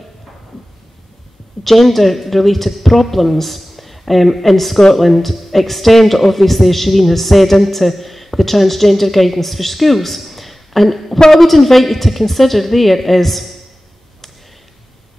gender-related problems um, in Scotland extend, obviously, as Shereen has said, into the transgender guidance for schools. And what I would invite you to consider there is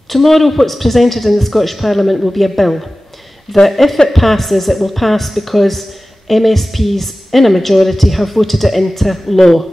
tomorrow what's presented in the Scottish Parliament will be a bill that if it passes, it will pass because MSPs in a majority have voted it into law.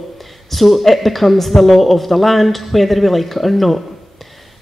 So it becomes the law of the land, whether we like it or not.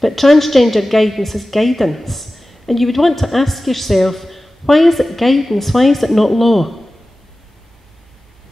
But transgender guidance is guidance. And you would want to ask yourself, why is it guidance? Why is it not law?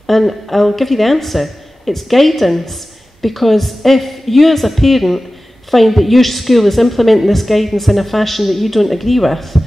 And I'll give you the answer. It's guidance because if you as a parent find that your school is implementing this guidance in a fashion that you don't agree with,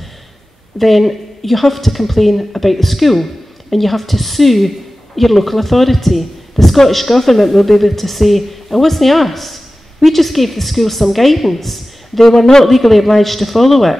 then you have to complain about the school and you have to sue your local authority. The Scottish Government will be able to say, it wasn't us. We just gave the school some guidance. They were not legally obliged to follow it.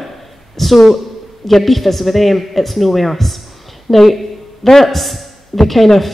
So your beef is with them, it's no us. Now, that's the kind of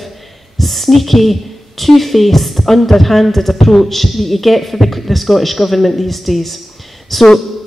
sneaky, two-faced, underhanded approach that you get for the, the Scottish Government these days. So,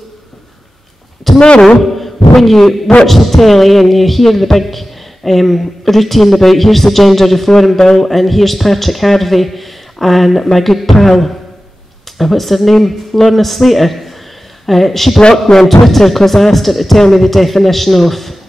tomorrow, when you watch the telly and you hear the big um, routine about here's the gender reform bill and here's Patrick Harvie and my good pal, uh, what's her name, Lorna Slater. Uh, she blocked me on Twitter because I asked her to tell me the definition of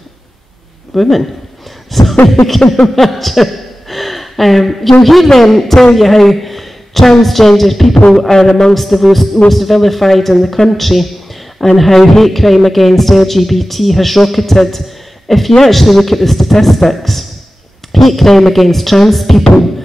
women. So you can imagine. Um, you'll hear them tell you how transgender people are amongst the most, most vilified in the country and how hate crime against LGBT has rocketed. If you actually look at the statistics, hate crime against trans people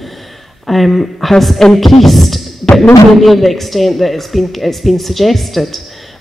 um, has increased, but nowhere near the extent that it's been, it's been suggested.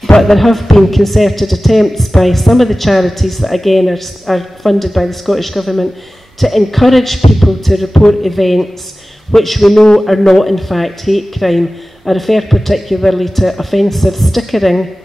But there have been concerted attempts by some of the charities that again are, are funded by the Scottish Government to encourage people to report events which we know are not in fact hate crime. I refer particularly to offensive stickering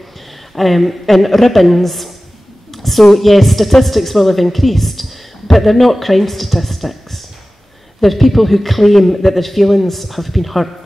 um, and ribbons. So yes, statistics will have increased, but they're not crime statistics. They're people who claim that their feelings have been hurt.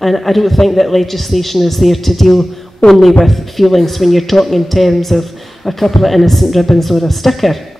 And I don't think that legislation is there to deal only with feelings when you're talking in terms of a couple of innocent ribbons or a sticker.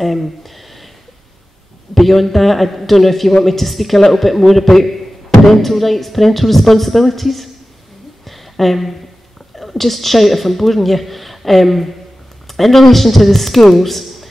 Um, beyond that, I don't know if you want me to speak a little bit more about parental rights, parental responsibilities. Um, just shout if I'm boring you. Um, in relation to the schools,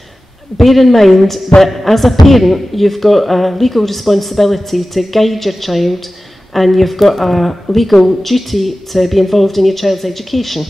bear in mind that as a parent, you've got a legal responsibility to guide your child and you've got a legal duty to be involved in your child's education.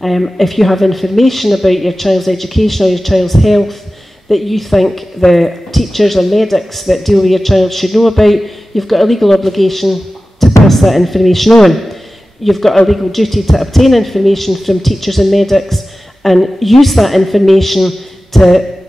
Um, if you have information about your child's education or your child's health that you think the teachers or medics that deal with your child should know about, you've got a legal obligation to pass that information on you've got a legal duty to obtain information from teachers and medics and use that information to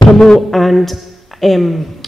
promote and um,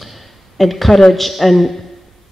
encourage and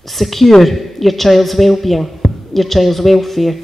secure your child's well-being, your child's welfare,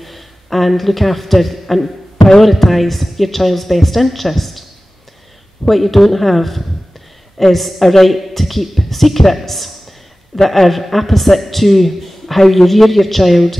and look after and prioritise your child's best interest. What you don't have is a right to keep secrets that are opposite to how you rear your child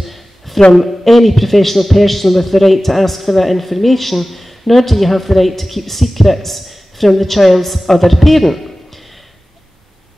from any professional person with the right to ask for that information, nor do you have the right to keep secrets from the child's other parent.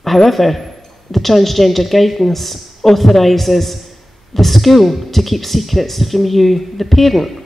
However, the transgender guidance authorises the school to keep secrets from you, the parent.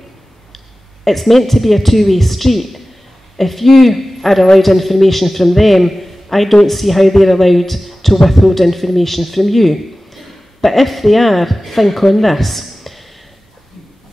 It's meant to be a two-way street. If you are allowed information from them, I don't see how they're allowed to withhold information from you. But if they are, think on this.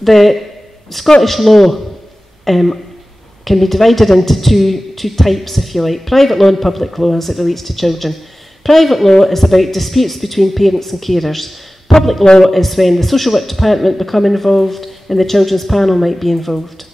The Scottish law um, can be divided into two, two types, if you like private law and public law as it relates to children. Private law is about disputes between parents and carers. Public law is when the social work department become involved and the children's panel might be involved.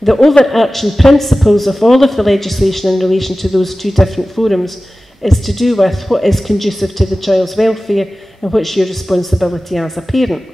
The overarching principles of all of the legislation in relation to those two different forums is to do with what is conducive to the child's welfare and what's your responsibility as a parent.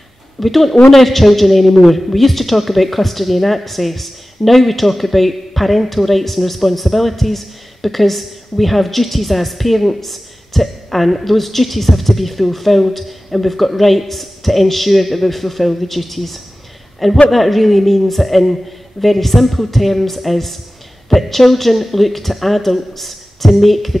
We don't own our children anymore. We used to talk about custody and access. Now we talk about parental rights and responsibilities because we have duties as parents to, and those duties have to be fulfilled and we've got rights to ensure that we fulfill the duties. And what that really means in very simple terms is that children look to adults to make the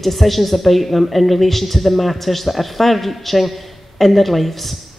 decisions about them in relation to the matters that are far reaching in their lives.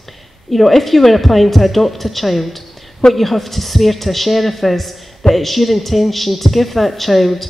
You know, if you were applying to adopt a child, what you have to swear to a sheriff is that it's your intention to give that child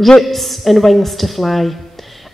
roots and wings to fly.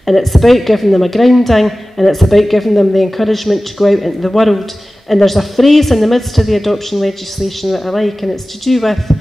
And it's about giving them a grounding and it's about giving them the encouragement to go out into the world. And there's a phrase in the midst of the adoption legislation that I like, and it's to do with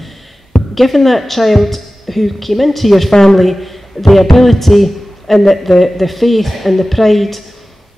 giving that child who came into your family the ability and the, the, the faith and the pride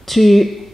to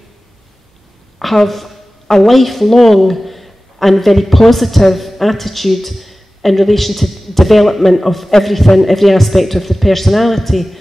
have a lifelong and very positive attitude in relation to development of everything, every aspect of the personality.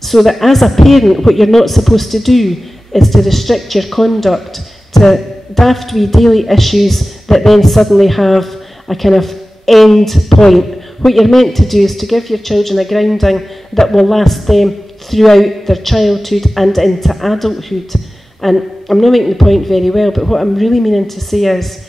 So that as a parent, what you're not supposed to do is to restrict your conduct to daft wee daily issues that then suddenly have a kind of end point. What you're meant to do is to give your children a grounding that will last them throughout their childhood and into adulthood. And I'm not making the point very well, but what I'm really meaning to say is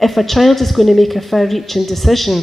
if a child is going to make a far reaching decision,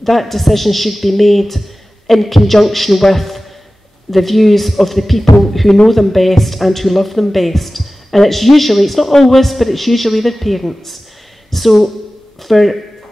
that decision should be made in conjunction with the views of the people who know them best and who love them best. And it's usually, it's not always, but it's usually their parents. So for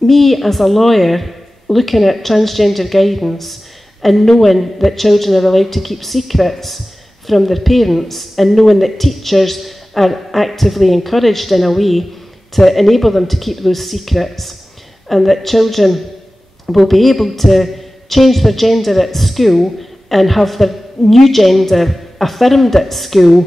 me as a lawyer, looking at transgender guidance and knowing that children are allowed to keep secrets from their parents and knowing that teachers are actively encouraged in a way to enable them to keep those secrets and that children will be able to change their gender at school and have their new gender affirmed at school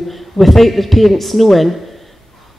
without the parents knowing,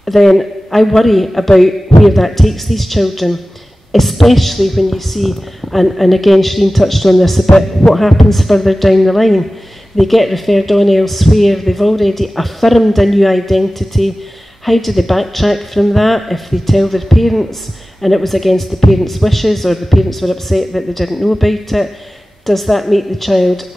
then I worry about where that takes these children, especially when you see, and, and again Shereen touched on this a bit, what happens further down the line. They get referred on elsewhere, they've already affirmed a new identity. How do they backtrack from that if they tell their parents and it was against the parents' wishes or the parents were upset that they didn't know about it? Does that make the child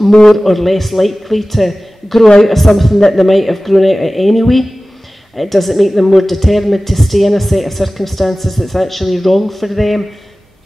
more or less likely to grow out of something that they might have grown out of anyway? It does it make them more determined to stay in a set of circumstances that's actually wrong for them,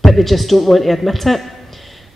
but they just don't want to admit it?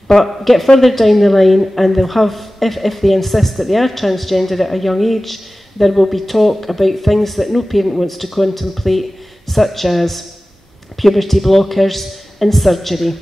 But get further down the line, and they'll have, if, if they insist that they are transgender at a young age, there will be talk about things that no parent wants to contemplate, such as puberty blockers and surgery.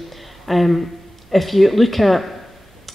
Um, if you look at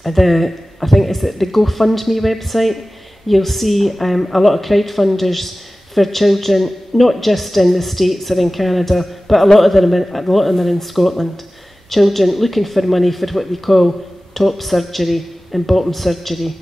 the, I think it's the GoFundMe website, you'll see um, a lot of crowdfunders for children, not just in the States or in Canada, but a lot of them, a lot of them are in Scotland. Children looking for money for what they call top surgery and bottom surgery.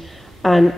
And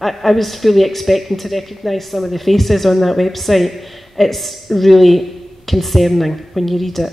I, I was fully expecting to recognise some of the faces on that website. It's really concerning when you read it.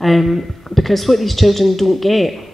Um, because what these children don't get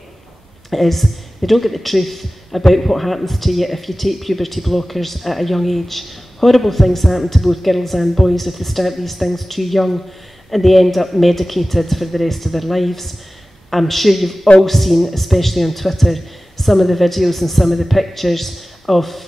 is they don't get the truth about what happens to you if you take puberty blockers at a young age. Horrible things happen to both girls and boys if they start these things too young and they end up medicated for the rest of their lives. I'm sure you've all seen, especially on Twitter, some of the videos and some of the pictures of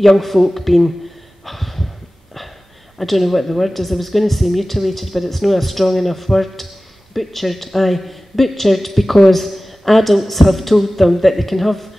young folk being, I don't know what the word is, I was going to say mutilated, but it's not a strong enough word. Butchered, aye, butchered because adults have told them that they can have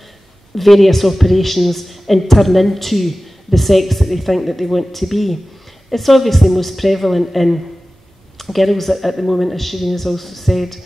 various operations and turn into the sex that they think that they want to be. It's obviously most prevalent in girls at, at the moment, as Shereen has also said.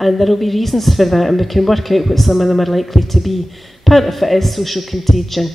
And there will be reasons for that, and we can work out what some of them are likely to be. Part of it is social contagion,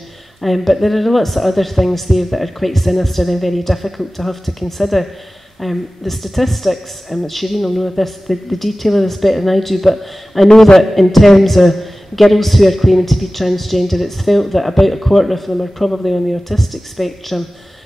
um, but there are lots of other things there that are quite sinister and very difficult to have to consider. Um, the statistics, um, Shereen will know this, the, the detail of this better than I do, but I know that in terms of girls who are claiming to be transgender, it's felt that about a quarter of them are probably on the autistic spectrum,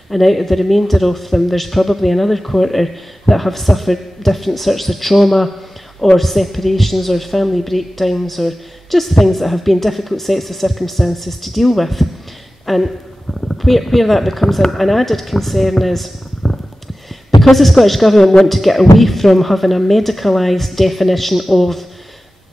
and out of the remainder of them, there's probably another quarter that have suffered different sorts of trauma or separations or family breakdowns or just things that have been difficult sets of circumstances to deal with. And where, where that becomes an, an added concern is because the Scottish Government want to get away from having a medicalised definition of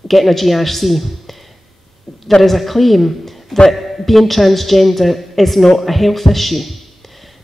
getting a GRC, there is a claim that being transgender is not a health issue.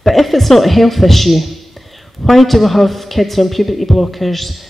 But if it's not a health issue, why do we have kids on puberty blockers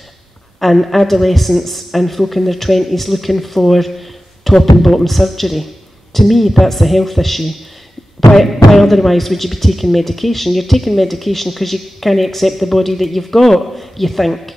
and adolescents and folk in their 20s looking for top and bottom surgery? To me, that's a health issue. Why, why otherwise would you be taking medication? You're taking medication because you can't accept the body that you've got, you think.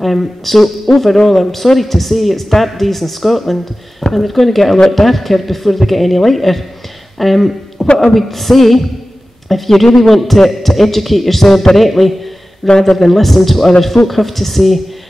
Um, so overall, I'm sorry to say it's dark days in Scotland, and they're going to get a lot darker before they get any lighter. Um, what I would say, if you really want to, to educate yourself directly, rather than listen to what other folk have to say,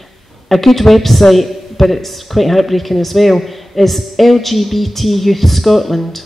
a good website, but it's quite heartbreaking as well, is LGBT Youth Scotland.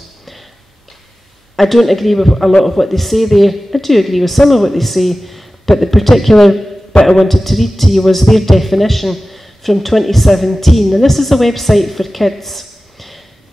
I don't agree with a lot of what they say there. I do agree with some of what they say, but the particular bit I wanted to read to you was their definition from 2017. And this is a website for kids.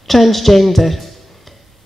Transgender.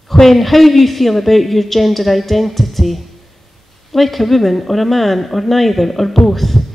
When how you feel about your gender identity, like a woman or a man or neither or both,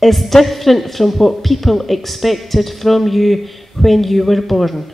is different from what people expected from you when you were born.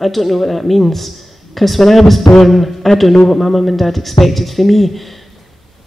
I don't know what that means. Because when I was born, I don't know what my mum and dad expected for me.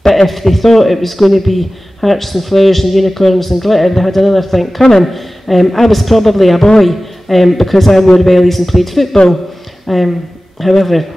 But if they thought it was going to be hearts and flowers and unicorns and glitter, they had another thing coming. Um, I was probably a boy um, because I wore bellies and played football. Um, however,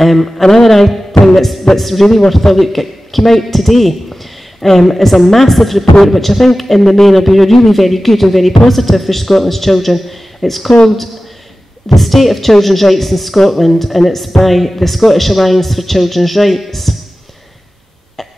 um, another thing that's, that's really worth a look at came out today um, is a massive report which I think in the main will be really very good and very positive for Scotland's children. It's called The State of Children's Rights in Scotland and it's by the Scottish Alliance for Children's Rights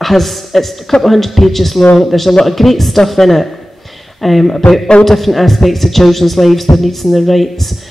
has it's a couple hundred pages long. There's a lot of great stuff in it um, about all different aspects of children's lives, their needs and their rights.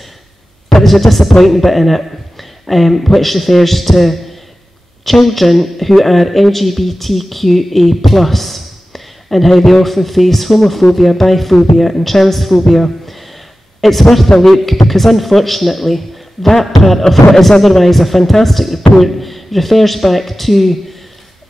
But there's a disappointing bit in it, um, which refers to children who are LGBTQA and how they often face homophobia, biphobia and transphobia. It's worth a look because unfortunately that part of what is otherwise a fantastic report refers back to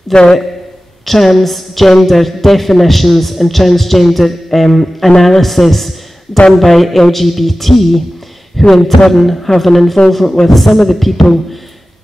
the transgender definitions and transgender um, analysis done by LGBT, who in turn have an involvement with some of the people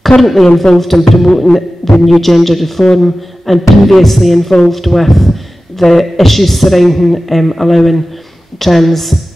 currently involved in promoting the new gender reform and previously involved with the issues surrounding um, allowing trans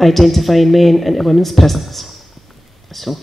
identifying men into women's prisons. So,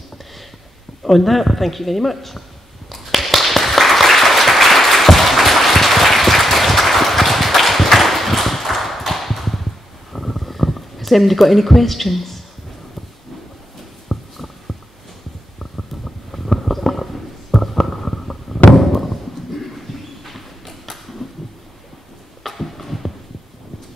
on that, thank you very much. Has anybody got any questions?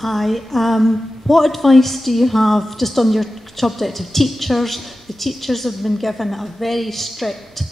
Hi. Um, what advice do you have just on your subject of teachers? The teachers have been given a very strict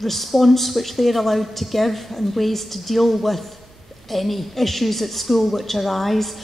response which they're allowed to give and ways to deal with any issues at school which arise.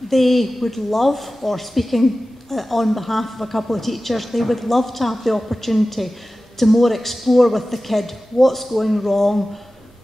they would love, or speaking uh, on behalf of a couple of teachers, they would love to have the opportunity to more explore with the kid what's going wrong,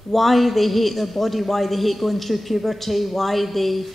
why they hate their body, why they hate going through puberty, why they,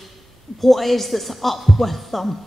what it is that's up with them.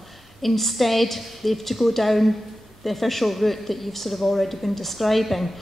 Instead, they've to go down the official route that you've sort of already been describing.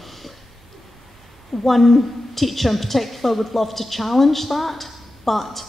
One teacher in particular would love to challenge that, but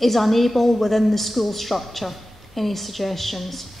is unable within the school structure. Any suggestions?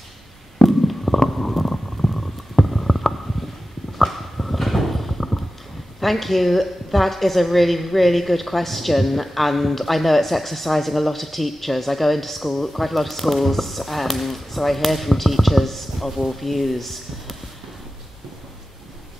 Thank you. That is a really, really good question, and I know it's exercising a lot of teachers. I go into school, quite a lot of schools, um, so I hear from teachers of all views.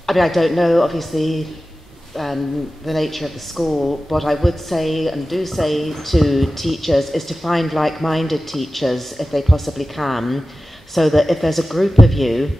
I mean, I don't know, obviously, um, the nature of the school. What I would say and do say to teachers is to find like-minded teachers if they possibly can, so that if there's a group of you,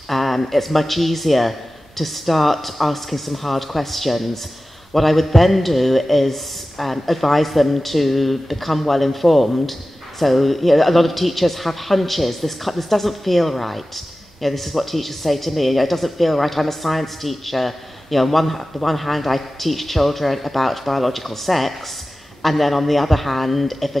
um, it's much easier to start asking some hard questions. What I would then do is um, advise them to become well informed. So, you know, a lot of teachers have hunches. This, this doesn't feel right. You know, this is what teachers say to me. You know, it doesn't feel right. I'm a science teacher. You know, on one, the one hand, I teach children about biological sex, and then on the other hand, if a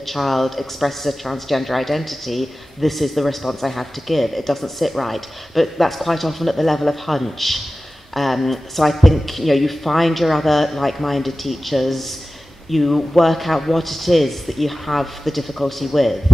child expresses a transgender identity, this is the response I have to give. It doesn't sit right. But that's quite often at the level of hunch. Um, so I think you know you find your other like-minded teachers, you work out what it is that you have the difficulty with,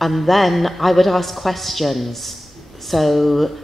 and then I would ask questions. So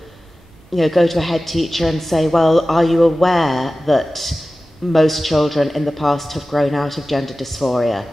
you know, go to a head teacher and say, well, are you aware that most children in the past have grown out of gender dysphoria?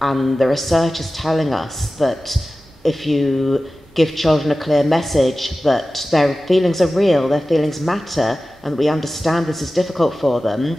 And the research is telling us that if you give children a clear message that their feelings are real, their feelings matter, and we understand this is difficult for them,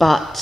but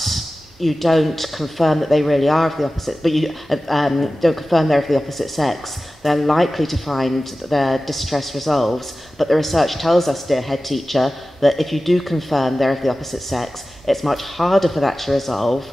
you don't confirm that they really are of the opposite, but you um, don't confirm they're of the opposite sex, they're likely to find that their distress resolves. But the research tells us, dear head teacher, that if you do confirm they're of the opposite sex, it's much harder for that to resolve.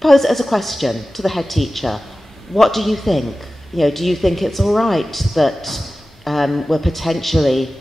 Pose it as a question to the head teacher. What do you think? You know, do you think it's all right that um, we're potentially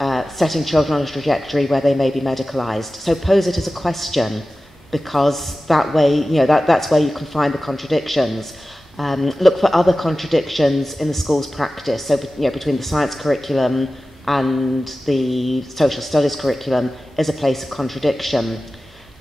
uh, setting children on a trajectory where they may be medicalised? So pose it as a question because that way, you know, that, that's where you can find the contradictions. Um, look for other contradictions in the school's practice. So, you know, between the science curriculum and the social studies curriculum is a place of contradiction.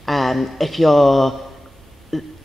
Um, if you're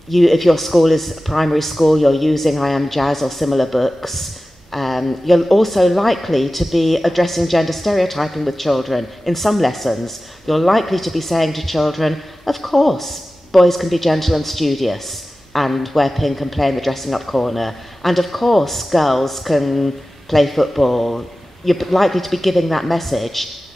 you, if your school is a primary school, you're using I Am Jazz or similar books, um, you're also likely to be addressing gender stereotyping with children in some lessons. You're likely to be saying to children, of course, boys can be gentle and studious and wear pink and play in the dressing up corner. And of course, girls can play football. You're likely to be giving that message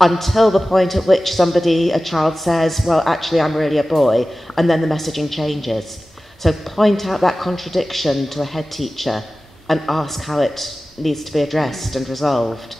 until the point at which somebody, a child says, well, actually, I'm really a boy, and then the messaging changes. So point out that contradiction to a head teacher and ask how it needs to be addressed and resolved.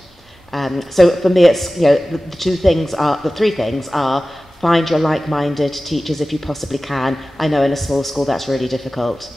Um, so for me, it's, you know, the, the two things are, the three things are find your like-minded teachers if you possibly can. I know in a small school that's really difficult.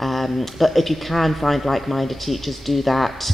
Um, but if you can find like-minded teachers, do that,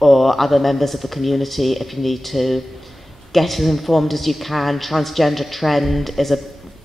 or other members of the community if you need to get as informed as you can. Transgender Trend is a,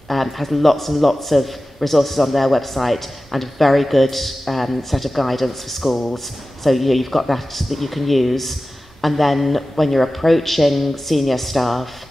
um, has lots and lots of resources on their website and a very good um, set of guidance for schools. So you know, you've got that that you can use. And then when you're approaching senior staff,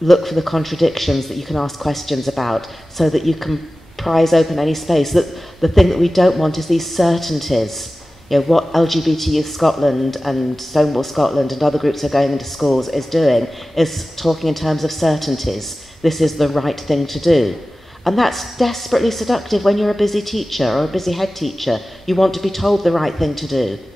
look for the contradictions that you can ask questions about so that you can prize open any space. That the thing that we don't want is these certainties you know, what LGBT Youth Scotland and Stonewall Scotland and other groups are going into schools is doing is talking in terms of certainties. This is the right thing to do. And that's desperately seductive when you're a busy teacher or a busy head teacher. You want to be told the right thing to do.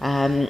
Um,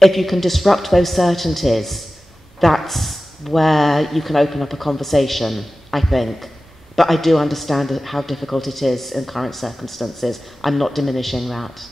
if you can disrupt those certainties, that's where you can open up a conversation, I think. But I do understand how difficult it is in current circumstances. I'm not diminishing that.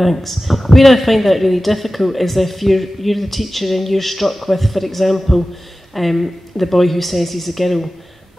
Thanks. Where I find that really difficult is if you're, you're the teacher and you're struck with, for example, um, the boy who says he's a girl,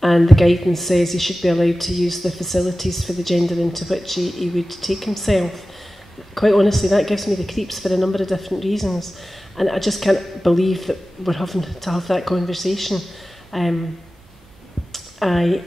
and the guidance says he should be allowed to use the facilities for the gender into which he, he would take himself. Quite honestly, that gives me the creeps for a number of different reasons, and I just can't believe that we're having to have that conversation. Um, I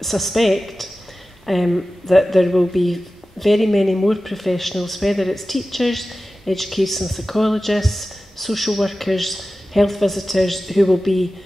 suspect um, that there will be very many more professionals, whether it's teachers, education psychologists, social workers, health visitors, who will be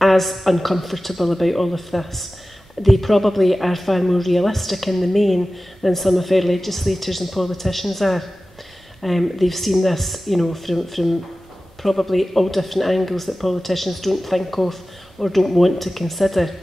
as uncomfortable about all of this. They probably are far more realistic in the main than some of our legislators and politicians are. Um, they've seen this, you know, from, from probably all different angles that politicians don't think of or don't want to consider.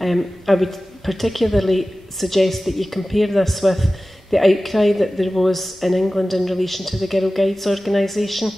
Um, I would particularly suggest that you compare this with the outcry that there was in England in relation to the Girl Guides organisation,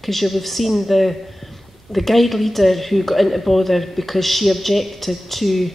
because you'll have seen the the guide leader who got into bother because she objected to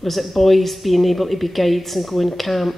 was it boys being able to be guides and go in camp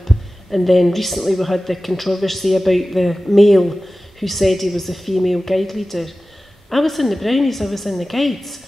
and then recently we had the controversy about the male who said he was a female guide leader. I was in the brownies I was in the guides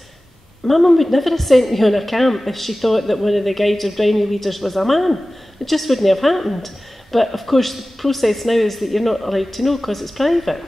my mum would never have sent me on a camp if she thought that one of the guides or brownie leaders was a man it just wouldn't have happened but of course the process now is that you're not allowed to know because it's private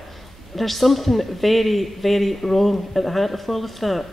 there's something very, very wrong at the heart of all of that.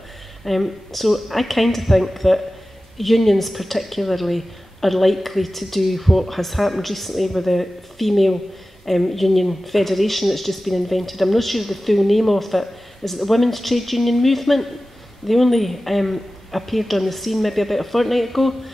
Um, so I kind of think that unions particularly are likely to do what has happened recently with the female um, union federation that's just been invented. I'm not sure the full name of it. Is it the Women's Trade Union Movement? They only um, appeared on the scene maybe about a fortnight ago.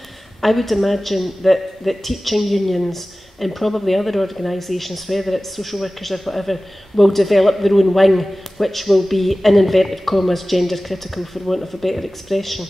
I would imagine that, that teaching unions and probably other organisations, whether it's social workers or whatever, will develop their own wing, which will be, in inverted commas, gender critical, for want of a better expression.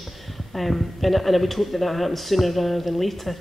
Um, and, and I would hope that that happens sooner rather than later.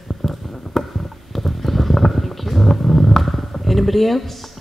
Thank you. Anybody else?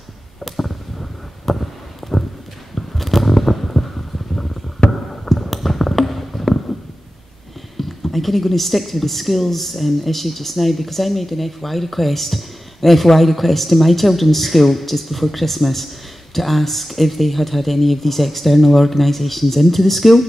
I'm going to stick to the schools um, issue just now because I made an FOI request, an FOI request to my children's school just before Christmas to ask if they had had any of these external organisations into the school,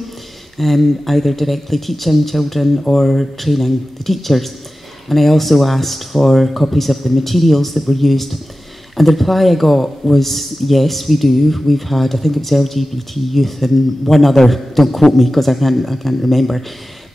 um, either directly teaching children or training the teachers. And I also asked for copies of the materials that were used. And the reply I got was, yes, we do. We've had, I think it was LGBT youth and one other, don't quote me because I can't, I can't remember,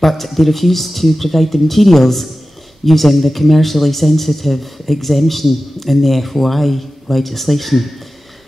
but they refused to provide the materials using the commercially sensitive exemption in the FOI legislation.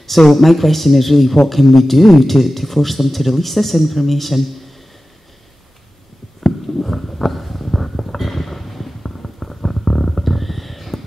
So my question is really what can we do to, to force them to release this information?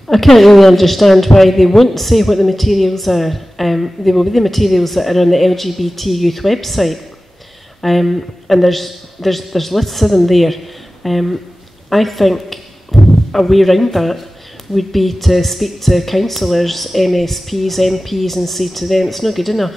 I can't really understand why they won't say what the materials are. Um, they will be the materials that are on the LGBT youth website. Um, and there's, there's, there's lists of them there. Um, I think a way around that would be to speak to councillors, MSPs, MPs and say to them, it's not good enough.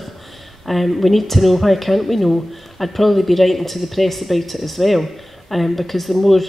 Um, we need to know, why can't we know? I'd probably be writing to the press about it as well, um, because the more,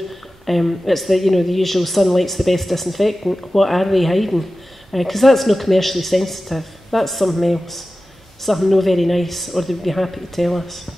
um, it's the, you know, the usual sunlight's the best disinfectant, what are they hiding? Because uh, that's not commercially sensitive, that's something else, something not very nice, or they would be happy to tell us.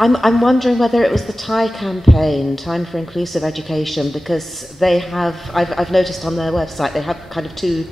I'm, I'm wondering whether it was the TIE campaign, Time for Inclusive Education, because they have, I've, I've noticed on their website, they have kind of two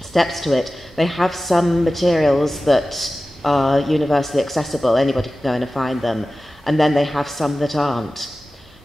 steps to it. They have some materials that are universally accessible, anybody can go in and find them, and then they have some that aren't.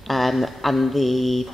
Um, and the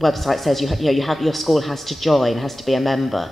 website says you, you, know, you have, your school has to join, has to be a member.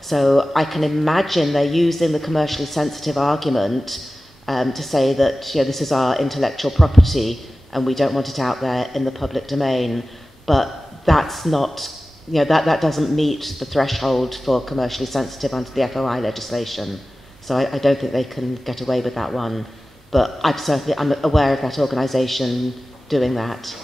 So I can imagine they're using the commercially sensitive argument um, to say that you know, this is our intellectual property and we don't want it out there in the public domain. But that's not, you know, that, that doesn't meet the threshold for commercially sensitive under the FOI legislation. So I, I don't think they can get away with that one. But I'm certainly I'm aware of that organisation doing that.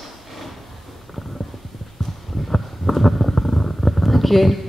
Thank you.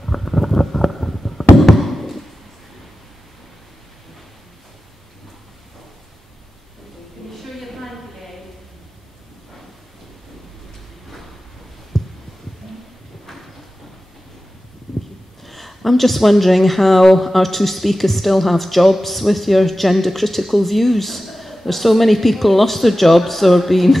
I'm just wondering how our two speakers still have jobs with your gender critical views. There's so many people lost their jobs or been.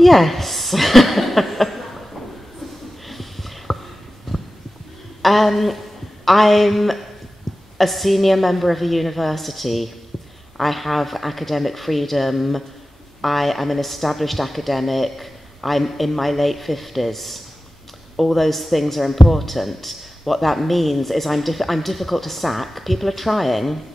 yes. um, I'm a senior member of a university. I have academic freedom. I am an established academic. I'm in my late 50s all those things are important. What that means is I'm, I'm difficult to sack. People are trying.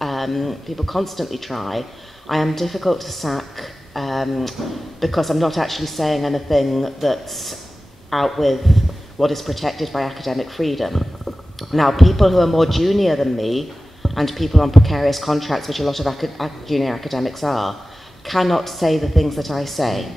Um, people constantly try. I am difficult to sack um, because I'm not actually saying anything that's out with what is protected by academic freedom. Now, people who are more junior than me and people on precarious contracts, which a lot of ac- junior academics are, cannot say the things that I say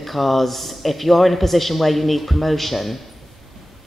because if you're in a position where you need promotion,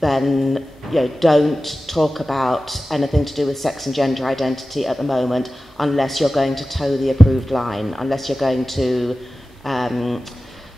then you know, don't talk about anything to do with sex and gender identity at the moment unless you're going to toe the approved line, unless you're going to um,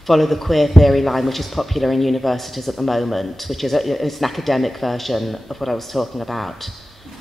follow the queer theory line, which is popular in universities at the moment, which is a, it's an academic version of what I was talking about.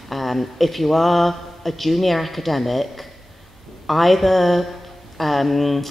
Um, if you are a junior academic, either um,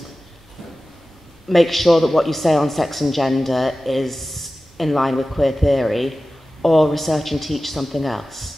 make sure that what you say on sex and gender is in line with queer theory, or research and teach something else.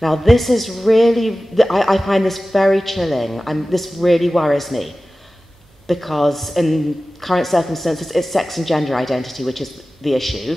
Now, this is really, I, I find this very chilling. I'm, this really worries me because, in current circumstances, it's sex and gender identity which is the issue.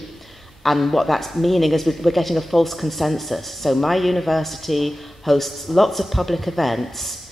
And what that's meaning is we're getting a false consensus. So, my university hosts lots of public events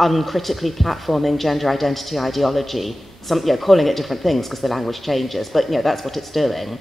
uncritically platforming gender identity ideology some, you know, calling it different things because the language changes, but you know, that's what it's doing.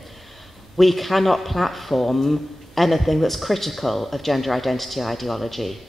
We cannot platform anything that's critical of gender identity ideology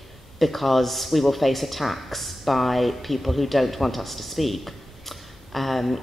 because we will face attacks by people who don't want us to speak. Um,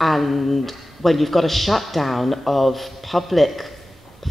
and when you've got a shutdown of public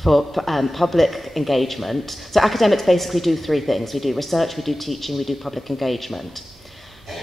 for um, public engagement, so academics basically do three things. We do research, we do teaching, we do public engagement.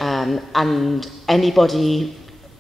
Um, and anybody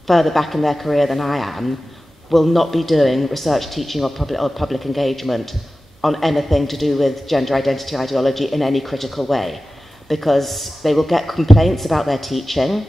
further back in their career than I am will not be doing research, teaching, or public, or public engagement on anything to do with gender identity ideology in any critical way because they will get complaints about their teaching.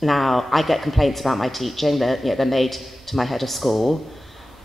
Now, I get complaints about my teaching, they're, you know, they're made to my head of school.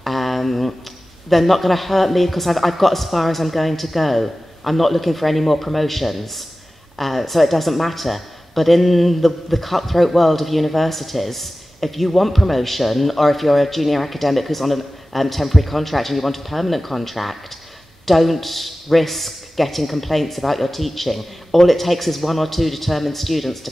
Um, they're not going to hurt me because I've, I've got as far as I'm going to go. I'm not looking for any more promotions, uh, so it doesn't matter. But in the, the cutthroat world of universities, if you want promotion or if you're a junior academic who's on a um, temporary contract and you want a permanent contract, don't risk getting complaints about your teaching. All it takes is one or two determined students to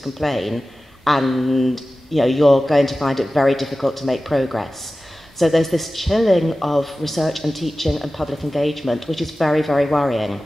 complain and you know, you're going to find it very difficult to make progress. So there's this chilling of research and teaching and public engagement, which is very, very worrying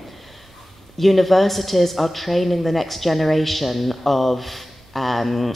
universities are training the next generation of um,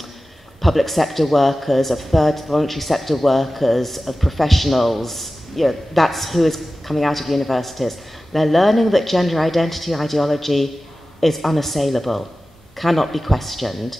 public sector workers, of third voluntary sector workers, of professionals. You know, that's who is coming out of universities. They're learning that gender identity ideology is unassailable, cannot be questioned.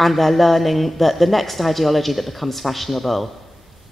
And they're learning that the next ideology that becomes fashionable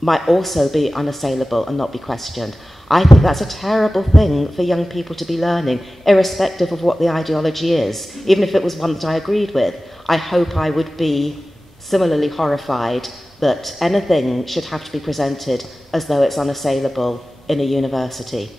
might also be unassailable and not be questioned. I think that's a terrible thing for young people to be learning, irrespective of what the ideology is, even if it was one that I agreed with. I hope I would be similarly horrified that anything should have to be presented as though it's unassailable in a university.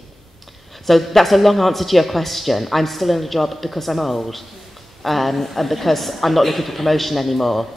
So that's a long answer to your question. I'm still in a job because I'm old um, and because I'm not looking for promotion anymore.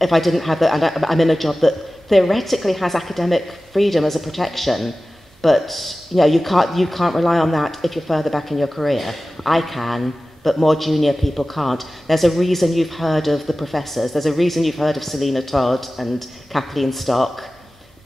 If I didn't have that, and I'm in a job that theoretically has academic freedom as a protection, but you know, you can't, you can't rely on that if you're further back in your career. I can, but more junior people can't. There's a reason you've heard of the professors. There's a reason you've heard of Selina Todd and Kathleen Stock,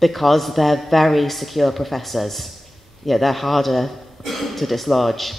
because they're very secure professors. Yeah, they're harder to dislodge.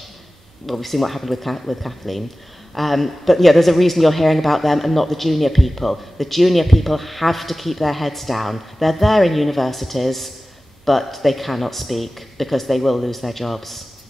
Well, we've seen what happened with, with Kathleen. Um, but yeah, there's a reason you're hearing about them and not the junior people. The junior people have to keep their heads down. They're there in universities but they cannot speak because they will lose their jobs.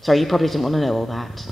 Sorry, you probably didn't want to know all that.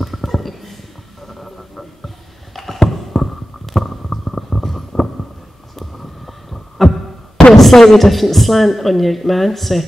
A slightly different slant on your my answer.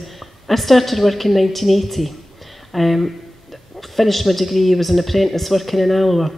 I started work in 1980. Um, finished my degree, was an apprentice working in Alloa.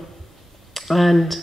And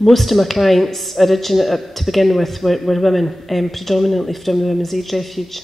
most of my clients, origin, uh, to begin with, were, were women, um, predominantly from the Women's Aid Refuge.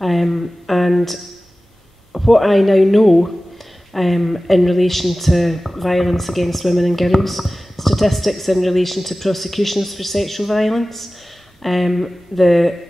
Um, and what I now know um, in relation to violence against women and girls, statistics in relation to prosecutions for sexual violence, um, the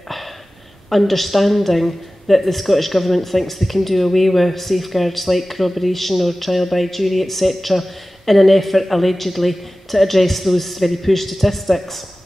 understanding that the Scottish Government thinks they can do away with safeguards like corroboration or trial by jury, etc., in an effort allegedly to address those very poor statistics.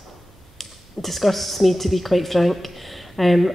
It disgusts me, to be quite frank. Um,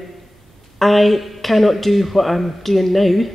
I cannot do what I'm doing now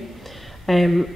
um,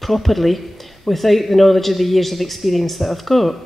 properly without the knowledge of the years of experience that I've got.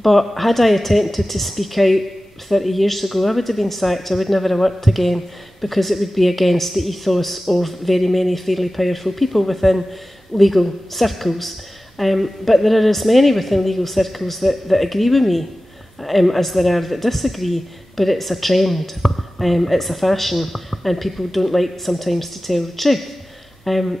But had I attempted to speak out 30 years ago, I would have been sacked. I would never have worked again because it would be against the ethos of very many fairly powerful people within legal circles. Um, but there are as many within legal circles that, that agree with me um, as there are that disagree, but it's a trend, um, it's a fashion, and people don't like sometimes to tell the truth. Um,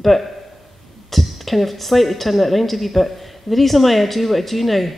but to kind of slightly turn that around a wee bit, the reason why I do what I do now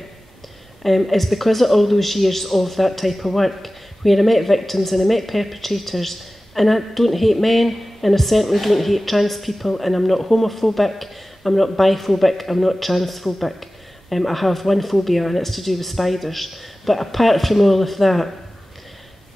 um, is because of all those years of that type of work where I met victims and I met perpetrators and I don't hate men and I certainly don't hate trans people and I'm not homophobic, I'm not biphobic, I'm not transphobic. Um, I have one phobia and it's to do with spiders. But apart from all of that,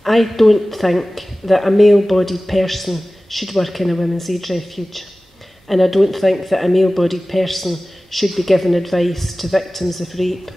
I don't think that a male-bodied person should work in a women's aid refuge. And I don't think that a male-bodied person should be given advice to victims of rape.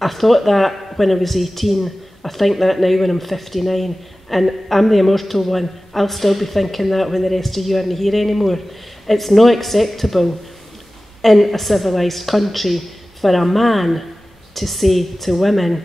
I thought that when I was 18 I think that now when I'm 59, and I'm the immortal one, I'll still be thinking that when the rest of you aren't here anymore. It's not acceptable in a civilised country for a man to say to women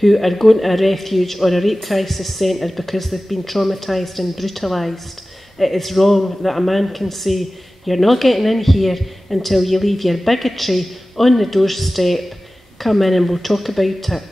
who are going to a refuge or a rape crisis centre because they've been traumatised and brutalised. It is wrong that a man can say, You're not getting in here until you leave your bigotry on the doorstep. Come in and we'll talk about it.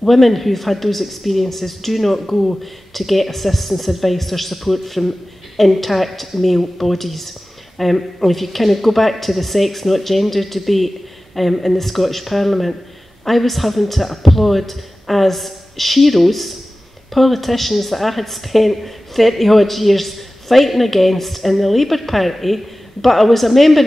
Women who've had those experiences do not go to get assistance, advice, or support from intact male bodies. Um, if you kind of go back to the sex, not gender debate um, in the Scottish Parliament, I was having to applaud as sheroes, politicians that I had spent 30 odd years fighting against in the Labour Party, but I was a member of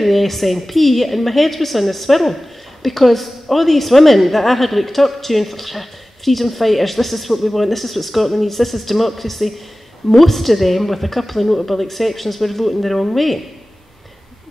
the SNP and my head was on a swivel because all these women that I had looked up to and thought, freedom fighters, this is what we want, this is what Scotland needs, this is democracy. Most of them, with a couple of notable exceptions, were voting the wrong way.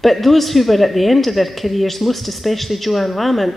But those who were at the end of their careers, most especially Johann Lamont,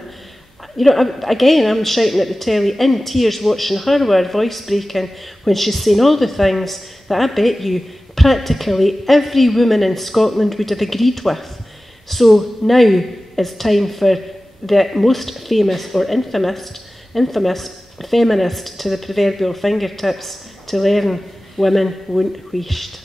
you know, again, I'm shouting at the telly in tears watching her word voice breaking when she's saying all the things that I bet you practically every woman in Scotland would have agreed with. So now is time for the most famous or infamous, infamous feminist to the proverbial fingertips to learn women won't wished.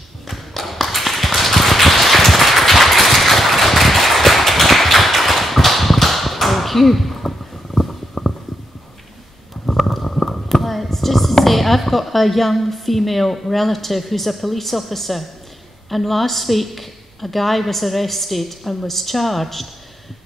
You. Uh, it's just to say, I've got a young female relative who's a police officer, and last week a guy was arrested and was charged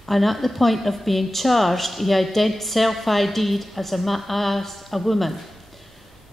and at the point of being charged, he self ID'd as a, as a woman.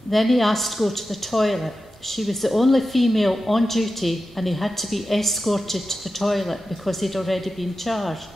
Then he asked to go to the toilet. She was the only female on duty, and he had to be escorted to the toilet because he'd already been charged.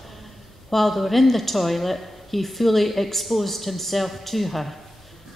While they were in the toilet, he fully exposed himself to her.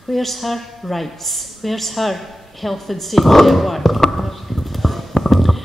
Where's her rights? Where's her health and safety at work?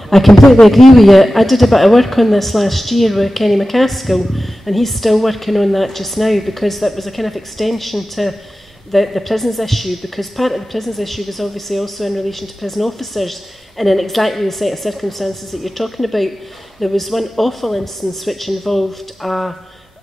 I completely agree with you. I did a bit of work on this last year with Kenny MacAskill, and he's still working on that just now because that was a kind of extension to the, the prisons issue, because part of the prisons issue was obviously also in relation to prison officers, and in exactly the set of circumstances that you're talking about. There was one awful instance which involved a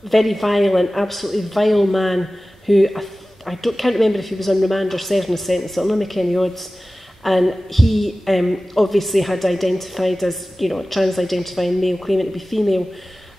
very violent, absolutely vile man who I, I don't, can't remember if he was on remand or serving a sentence, it'll not make any odds. And he um, obviously had identified as, you know, trans-identifying male, claiming to be female.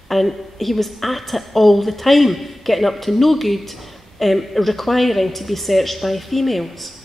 And he was at it all the time, getting up to no good, um, requiring to be searched by females.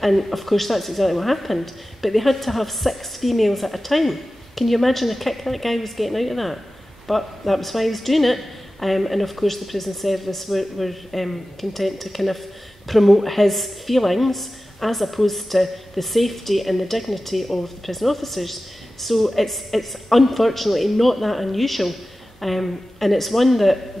And of course, that's exactly what happened. But they had to have six females at a time. Can you imagine the kick that guy was getting out of that? But that was why he was doing it. Um, and of course, the prison service were, were um, content to kind of promote his feelings as opposed to the safety and the dignity of the prison officers. So it's, it's unfortunately not that unusual. Um, and it's one that,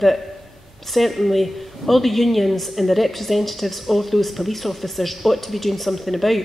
that certainly all the unions and the representatives of those police officers ought to be doing something about.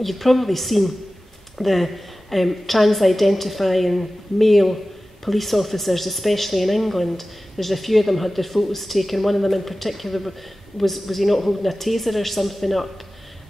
You've probably seen the um, trans-identifying male police officers, especially in England. There's a few of them had their photos taken. One of them in particular was was he not holding a taser or something up,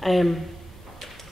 um,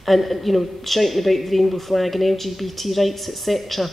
and you know shouting about the rainbow flag and LGBT rights, etc.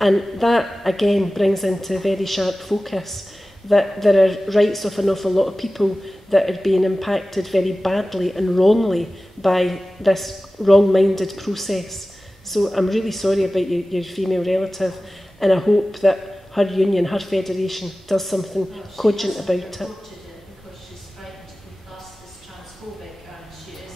And that again brings into very sharp focus that there are rights of an awful lot of people that are being impacted very badly and wrongly by this wrong-minded process. So I'm really sorry about your, your female relative and I hope that her union, her federation does something cogent about it.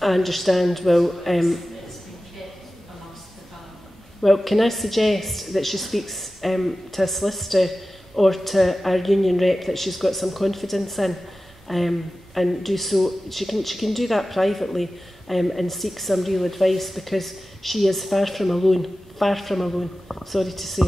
I understand. Well, um, well, can I suggest that she speaks um, to a solicitor or to our union rep that she's got some confidence in, um, and do so. She can she can do that privately um, and seek some real advice because she is far from alone. Far from alone. Sorry to say.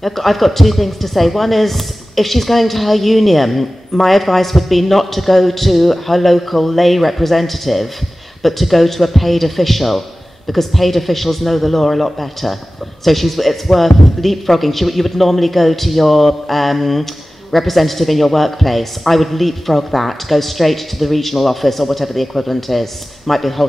I've got, two things to say. One is, if she's going to her union, my advice would be not to go to her local lay representative, but to go to a paid official, because paid officials know the law a lot better. So it's worth leapfrogging. She, you would normally go to your um, representative in your workplace. I would leapfrog that, go straight to the regional office or whatever the equivalent is. Might be the whole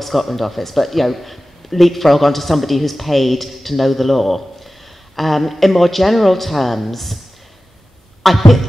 Scotland office, but you know, leapfrog onto somebody who's paid to know the law. Um, in more general terms, I think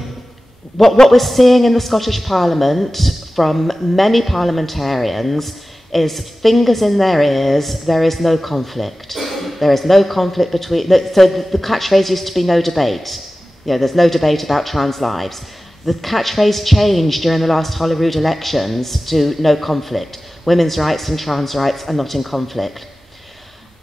what, what we're seeing in the Scottish Parliament from many parliamentarians is fingers in their ears, there is no conflict. There is no conflict between, so the, the catchphrase used to be no debate. You know, there's no debate about trans lives. The catchphrase changed during the last Holyrood elections to no conflict. Women's rights and trans rights are not in conflict.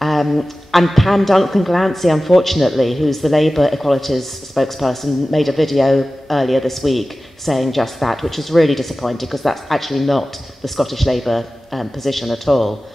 Um, and Pam Duncan Glancy, unfortunately, who's the Labour Equalities spokesperson, made a video earlier this week saying just that, which was really disappointing because that's actually not the Scottish Labour um, position at all.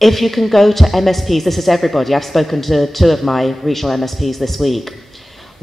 If you can go to MSPs, this is everybody, I've spoken to two of my regional MSPs this week.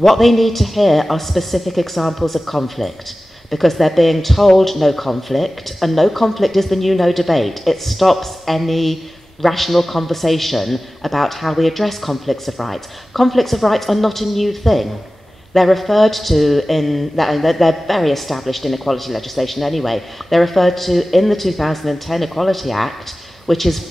What they need to hear are specific examples of conflict because they're being told no conflict, and no conflict is the new no debate. It stops any rational conversation about how we address conflicts of rights. Conflicts of rights are not a new thing. They're referred to in, they're very established in equality legislation anyway. They're referred to in the 2010 Equality Act, which is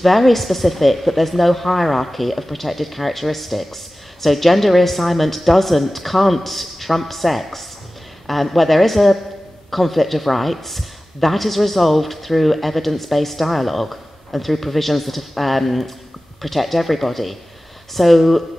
very specific that there's no hierarchy of protected characteristics. So gender reassignment doesn't, can't trump sex. Um, where there is a conflict of rights, that is resolved through evidence-based dialogue and through provisions that um, protect everybody. So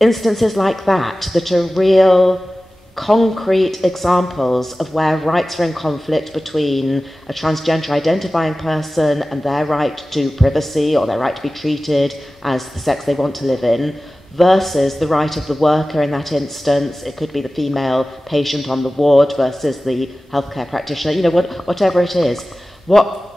instances like that, that are real concrete examples of where rights are in conflict between a transgender identifying person and their right to privacy or their right to be treated as the sex they want to live in versus the right of the worker in that instance. It could be the female patient on the ward versus the healthcare practitioner, you know, what, whatever it is. What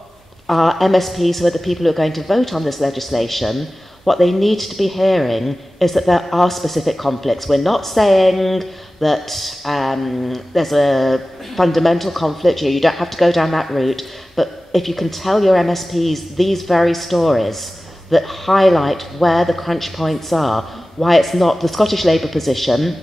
our MSPs, who are the people who are going to vote on this legislation, what they need to be hearing is that there are specific conflicts. We're not saying that um, there's a fundamental conflict here, you don't have to go down that route, but if you can tell your MSPs these very stories that highlight where the crunch points are, why it's not the Scottish Labour position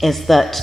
is that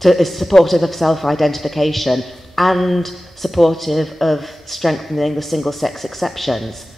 to, is supportive of self-identification and supportive of strengthening the single-sex exceptions.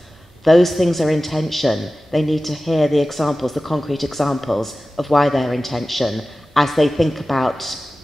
Those things are intention. They need to hear the examples, the concrete examples of why they're intention as they think about,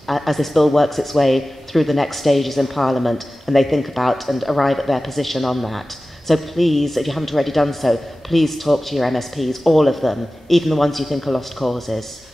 uh, as this bill works its way through the next stages in Parliament and they think about and arrive at their position on that. So please, if you haven't already done so, please talk to your MSPs, all of them, even the ones you think are lost causes.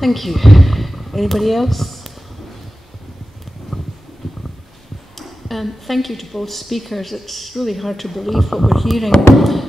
Thank you. Anybody else? Um, thank you to both speakers. It's really hard to believe what we're hearing.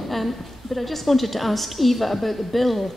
Um, but I just wanted to ask Eva about the bill.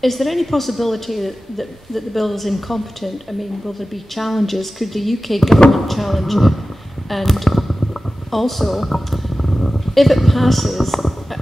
Is there any possibility that, that, that, the bill is incompetent? I mean, will there be challenges? Could the UK government challenge it? And also, if it passes,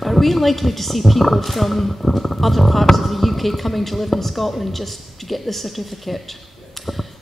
are we likely to see people from other parts of the UK coming to live in Scotland just to get the certificate?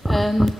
Um,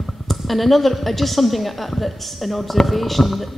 and another, uh, just something uh, that's an observation that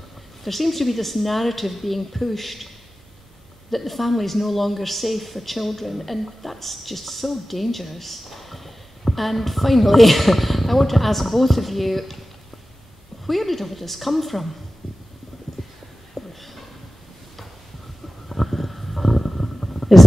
there seems to be this narrative being pushed that the family is no longer safe for children, and that's just so dangerous. And finally, I want to ask both of you where did all this come from?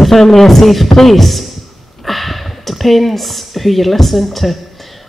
The family a safe place? Depends who you're listening to,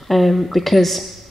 um, because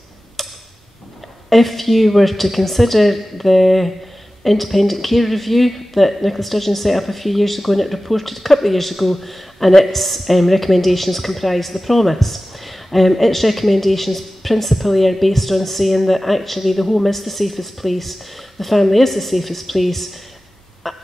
if you were to consider the independent care review that Nicola Sturgeon set up a few years ago and it reported a couple of years ago, and its um, recommendations comprise the promise. Um, its recommendations principally are based on saying that actually the home is the safest place, the family is the safest place,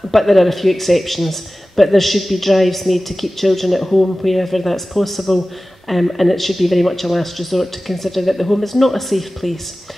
but there are a few exceptions. But there should be drives made to keep children at home wherever that's possible, um, and it should be very much a last resort to consider that the home is not a safe place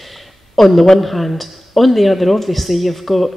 on the one hand. On the other, obviously, you've got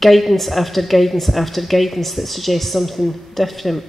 guidance after guidance after guidance that suggests something different.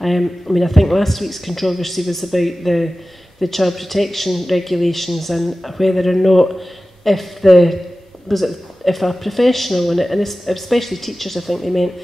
Um, I mean, I think last week's controversy was about the, the child protection regulations and whether or not if the was it if a professional and, and especially teachers, I think they meant,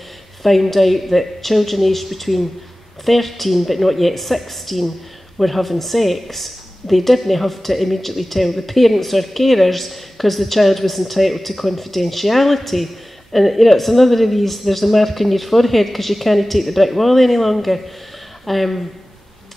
found out that children aged between 13 but not yet 16 were having sex, they didn't have to immediately tell the parents or carers because the child was entitled to confidentiality. And you know, it's another of these. There's a mark on your forehead because you can't take the brick wall any longer. Um,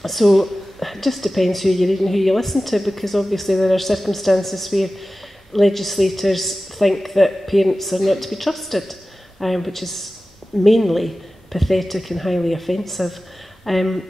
so it just depends who you read and who you listen to, because obviously there are circumstances where legislators think that parents are not to be trusted, um, which is mainly pathetic and highly offensive. Um,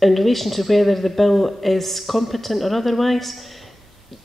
in relation to whether the bill is competent or otherwise,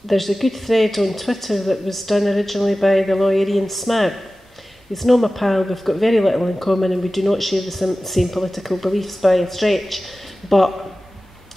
there's a good thread on Twitter that was done originally by the lawyer Ian Smart. He's not my pal, we've got very little in common and we do not share the same political beliefs by a stretch, but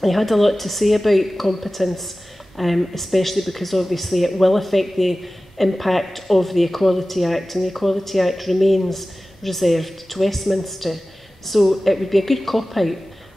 he had a lot to say about competence, um, especially because obviously it will affect the impact of the Equality Act, and the Equality Act remains reserved to Westminster. So it would be a good cop-out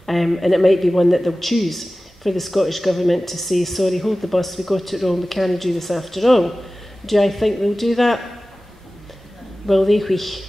Um, and it might be one that they'll choose for the Scottish Government to say, sorry, hold the bus, we got it wrong, we can't do this after all. Do I think they'll do that? Well, they? Wheech.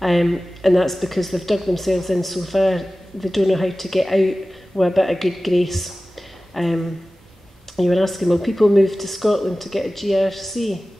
Um, and that's because they've dug themselves in so far, they don't know how to get out with a bit of good grace. Um, you were asking, will people move to Scotland to get a GRC?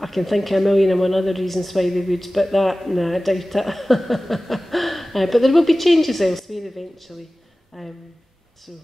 I can think of a million and one other reasons why they would, but that, nah, I doubt it. uh, but there will be changes elsewhere eventually. Um, so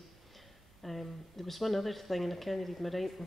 um, there was one other thing, and I can't read my writing.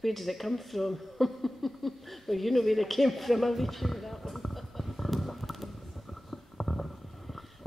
Where did it come from? well, you know where it came from. I'll read you that one.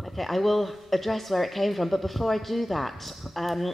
okay, I will address where it came from, but before I do that, um,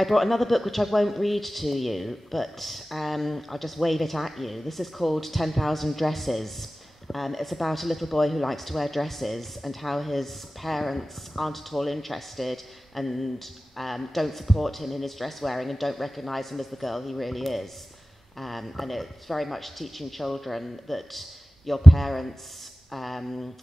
I brought another book which I won't read to you, but um, I'll just wave it at you. This is called 10,000 Dresses. Um, it's about a little boy who likes to wear dresses and how his parents aren't at all interested and um, don't support him in his dress wearing and don't recognize him as the girl he really is. Um, and it's very much teaching children that your parents um,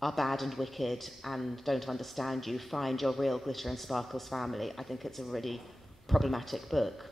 are bad and wicked and don't understand you. Find your real glitter and sparkles family. I think it's a really problematic book.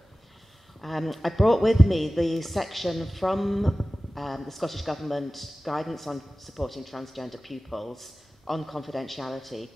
Um, I brought with me the section from um, the Scottish Government guidance on supporting transgender pupils on confidentiality.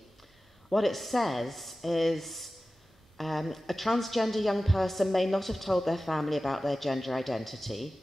What it says is um, a transgender young person may not have told their family about their gender identity.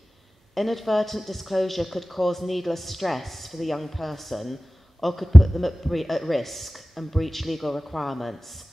Inadvertent disclosure could cause needless stress for the young person or could put them at, at risk and breach legal requirements.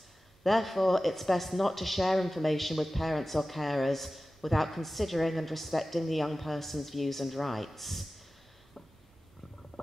Therefore, it's best not to share information with parents or carers without considering and respecting the young person's views and rights.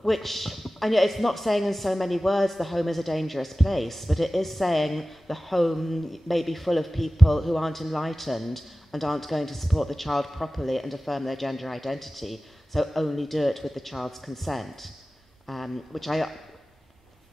Which, I know it's not saying in so many words the home is a dangerous place, but it is saying the home may be full of people who aren't enlightened and aren't going to support the child properly and affirm their gender identity, so only do it with the child's consent. Um, which I,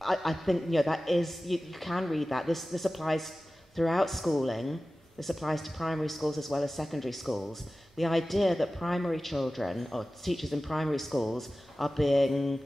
I, I think, you know, that is, you, you can read that. This, this applies throughout schooling. This applies to primary schools as well as secondary schools. The idea that primary children or teachers in primary schools are being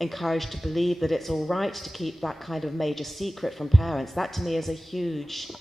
encouraged to believe that it's all right to keep that kind of major secret from parents, that to me is a huge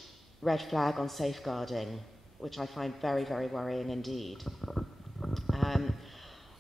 red flag on safeguarding, which I find very, very worrying indeed. Um,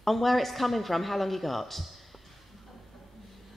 on where it's coming from, how long you got?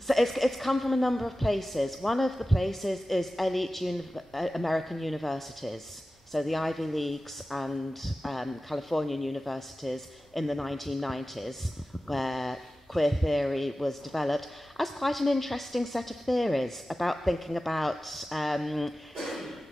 So it's, it's come from a number of places. One of the places is elite uni- uh, American universities, so the Ivy Leagues and um, Californian universities in the 1990s, where queer theory was developed as quite an interesting set of theories about thinking about um,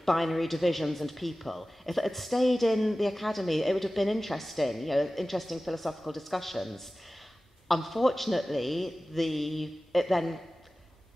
binary divisions and people. If it had stayed in the academy, it would have been interesting, you know, interesting philosophical discussions. Unfortunately, the, it then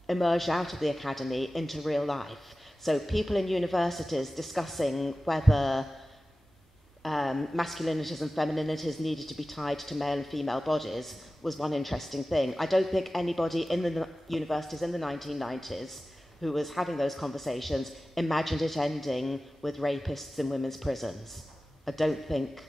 emerged out of the academy into real life. So people in universities discussing whether um, masculinities and femininities needed to be tied to male and female bodies was one interesting thing. I don't think anybody in the universities in the 1990s who was having those conversations imagined it ending with rapists in women's prisons. I don't think,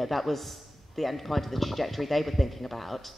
know, that was the end point of the trajectory they were thinking about.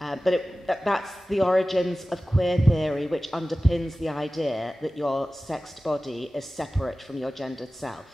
Uh, but it, that, that's the origins of queer theory, which underpins the idea that your sexed body is separate from your gendered self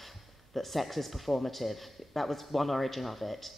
that sex is performative. That was one origin of it.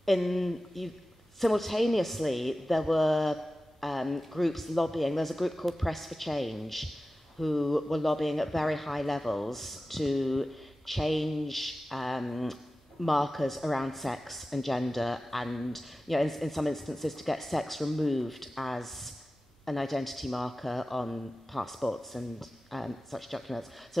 In, you, simultaneously, there were um, groups lobbying. There's a group called Press for Change who were lobbying at very high levels to change um, markers around sex and gender and, you know, in, in some instances, to get sex removed as an identity marker on passports and um, such documents. So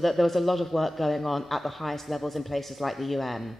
that there was a lot of work going on at the highest levels in places like the UN.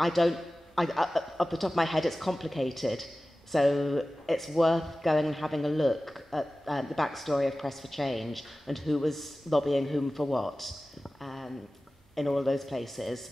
I don't, I, uh, the top of my head, it's complicated. So it's worth going and having a look at uh, the backstory of Press for Change and who was lobbying whom for what um, in all those places.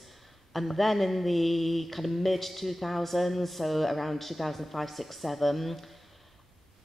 And then in the kind of mid 2000s, so around 2005, 6, 7,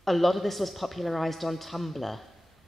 a lot of this was popularized on Tumblr,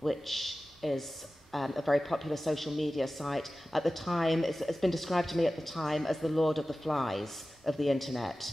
which is um, a very popular social media site. At the time, it's, it's been described to me at the time as the Lord of the Flies of the internet.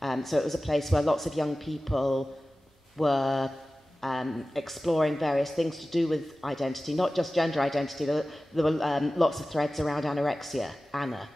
Um, so it was a place where lots of young people were um, exploring various things to do with identity, not just gender identity. There, there were um, lots of threads around anorexia, Anna,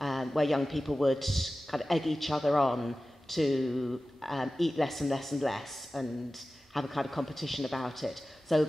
um, where young people would kind of egg each other on to um, eat less and less and less and have a kind of competition about it. So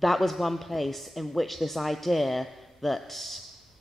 that was one place in which this idea that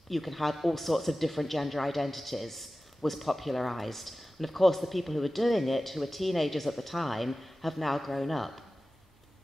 you can have all sorts of different gender identities was popularized. And of course, the people who were doing it, who were teenagers at the time, have now grown up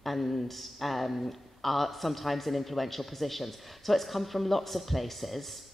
and um, are sometimes in influential positions. So it's come from lots of places.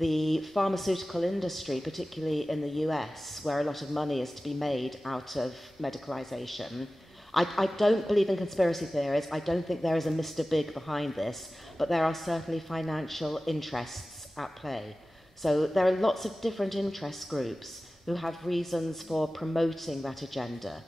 The pharmaceutical industry, particularly in the US, where a lot of money is to be made out of medicalization. I, I don't believe in conspiracy theories. I don't think there is a Mr. Big behind this, but there are certainly financial interests at play. So there are lots of different interest groups who have reasons for promoting that agenda.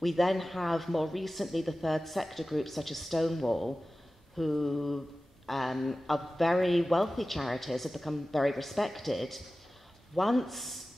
We then have more recently the third sector groups such as Stonewall, who um, of very wealthy charities have become very respected. Once,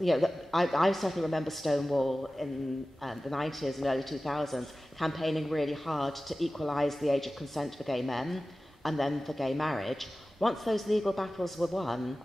you know, I, I certainly remember Stonewall in um, the 90s and early 2000s campaigning really hard to equalise the age of consent for gay men and then for gay marriage. Once those legal battles were won,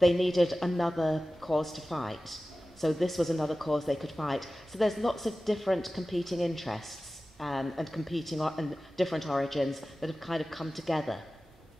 they needed another cause to fight. So this was another cause they could fight. So there's lots of different competing interests um, and competing or, and different origins that have kind of come together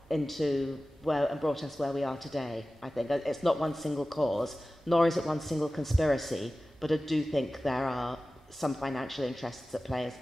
into where and brought us where we are today. I think it's not one single cause, nor is it one single conspiracy, but I do think there are some financial interests at play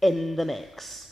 in the mix.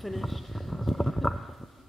Finished.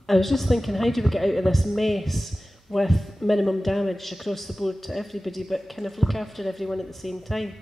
I was just thinking, how do we get out of this mess with minimum damage across the board to everybody, but kind of look after everyone at the same time?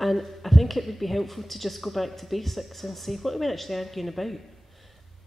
And I think it would be helpful to just go back to basics and say, what are we actually arguing about?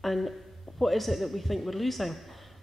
And what is it that we think we're losing?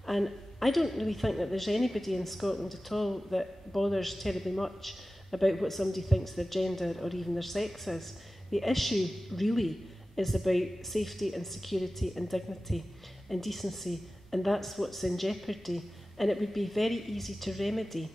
And I don't really think that there's anybody in Scotland at all that bothers terribly much about what somebody thinks their gender or even their sex is. The issue really is about safety and security and dignity and decency, and that's what's in jeopardy. And it would be very easy to remedy.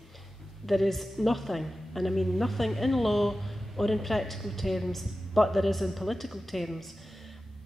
There is nothing, and I mean nothing in law or in practical terms, but there is in political terms,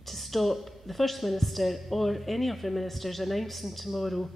to stop the First Minister or any of the ministers announcing tomorrow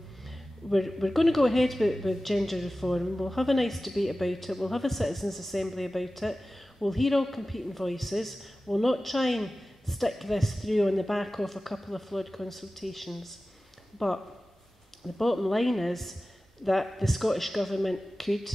we're, we're going to go ahead with, with gender reform. We'll have a nice debate about it. We'll have a citizens' assembly about it. We'll hear all competing voices. We'll not try and stick this through on the back of a couple of flawed consultations. But the bottom line is that the Scottish Government could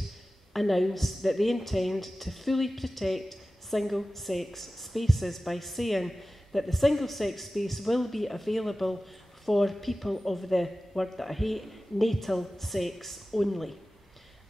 announce that they intend to fully protect single-sex spaces by saying that the single-sex space will be available for people of the word that I hate, natal sex only,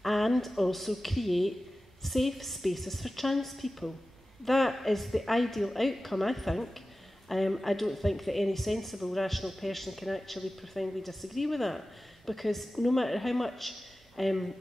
and also create safe spaces for trans people. That is the ideal outcome, I think. Um, I don't think that any sensible, rational person can actually profoundly disagree with that, because no matter how much um,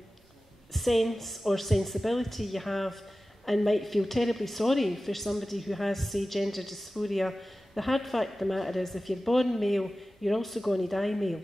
sense or sensibility you have, and might feel terribly sorry for somebody who has, say, gender dysphoria, the hard fact of the matter is if you're born male, you're also going to die male,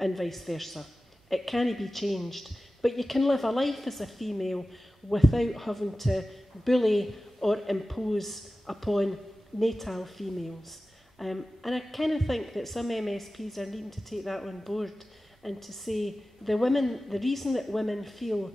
and vice versa. It can't be changed. But you can live a life as a female without having to bully or impose upon natal females. Um, and I kind of think that some MSPs are needing to take that on board and to say the women, the reason that women feel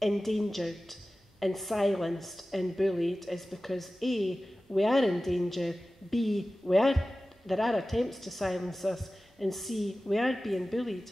endangered and silenced and bullied is because A, we are in danger, B, we are, there are attempts to silence us, and C, we are being bullied.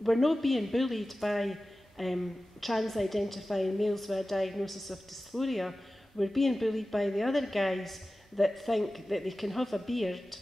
We're not being bullied by um, trans-identifying males with a diagnosis of dysphoria. We're being bullied by the other guys that think that they can have a beard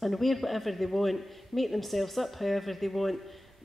and wear whatever they want, make themselves up however they want,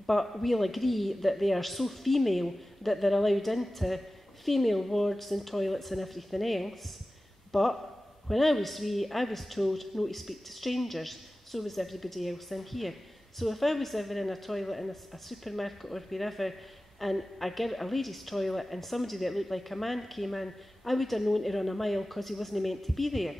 but we'll agree that they are so female that they're allowed into female wards and toilets and everything else. But when I was wee, I was told not to speak to strangers. So was everybody else in here. So if I was ever in a toilet in a, a supermarket or wherever, and I get a lady's toilet and somebody that looked like a man came in, I would have known to run a mile because he wasn't meant to be there.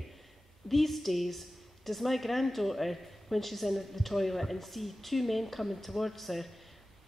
These days, does my granddaughter, when she's in the toilet and see two men coming towards her,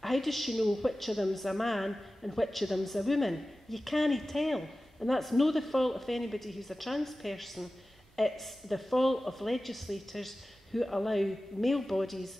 how does she know which of them's a man and which of them's a woman? You can't tell. And that's no the fault of anybody who's a trans person. It's the fault of legislators who allow male bodies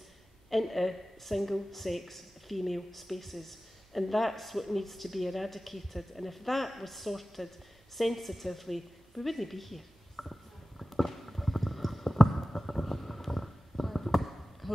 into single-sex female spaces. And that's what needs to be eradicated. And if that was sorted sensitively, we wouldn't be here.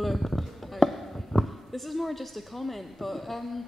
Hello. Hi. This is more just a comment, but um,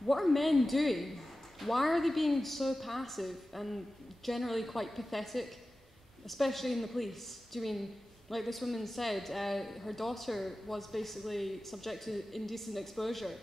what are men doing why are they being so passive and generally quite pathetic, especially in the police? Do you mean, like this woman said, uh, her daughter was basically subject to indecent exposure?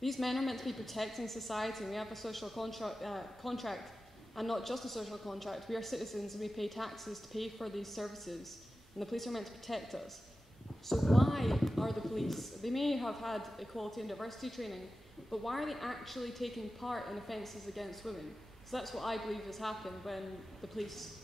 These men are meant to be protecting society, we have a social contra- uh, contract, and not just a social contract. We are citizens and we pay taxes to pay for these services, and the police are meant to protect us. So, why are the police? They may have had equality and diversity training, but why are they actually taking part in offences against women? So that's what I believe has happened when the police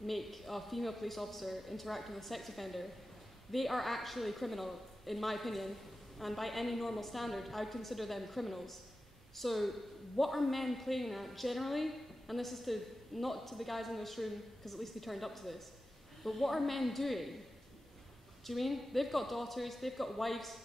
make a female police officer interact with a sex offender. They are actually criminal, in my opinion, and by any normal standard, I would consider them criminals. So, what are men playing at generally? And this is to not to the guys in this room, because at least they turned up to this. But what are men doing? Do you mean they've got daughters, they've got wives,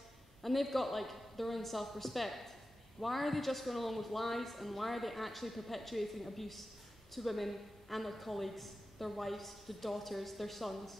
and they've got like their own self respect. Why are they just going along with lies and why are they actually perpetuating abuse to women and their colleagues, their wives, their daughters, their sons?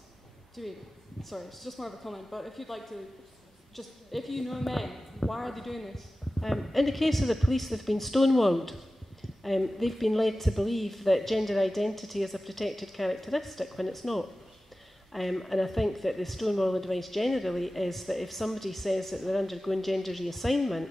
Do you mean? sorry, it's just more of a comment, but if you'd like to just if you know men, why are they doing this? Um, in the case of the police, they've been stonewalled. Um, they've been led to believe that gender identity is a protected characteristic when it's not. Um, and I think that the Stonewall advice generally is that if somebody says that they're undergoing gender reassignment,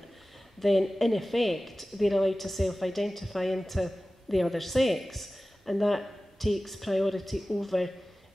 then in effect they're allowed to self-identify into the other sex. And that takes priority over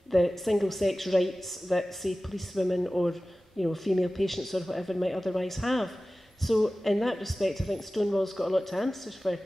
the single-sex rights that, say, policewomen or you know, female patients or whatever might otherwise have. So in that respect, I think Stonewall's got a lot to answer for.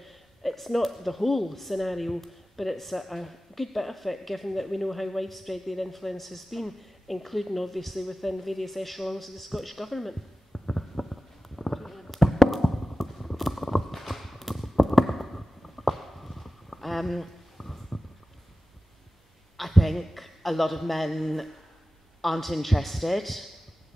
It's not the whole scenario, but it's a, a good bit of it, given that we know how widespread their influence has been, including obviously within various echelons of the Scottish Government. Um, I think a lot of men aren't interested.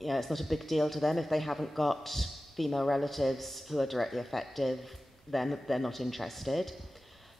It's not a big deal to them if they haven't got female relatives who are directly effective, then they're not interested.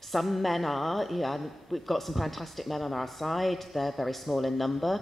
Some men are, yeah, we've got some fantastic men on our side, they're very small in number.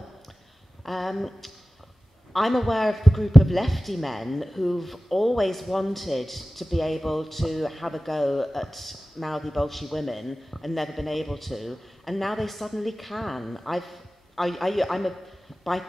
Um, I'm aware of the group of lefty men who've always wanted to be able to have a go at mouthy, bolshy women and never been able to, and now they suddenly can. I've, I, I, I'm a, by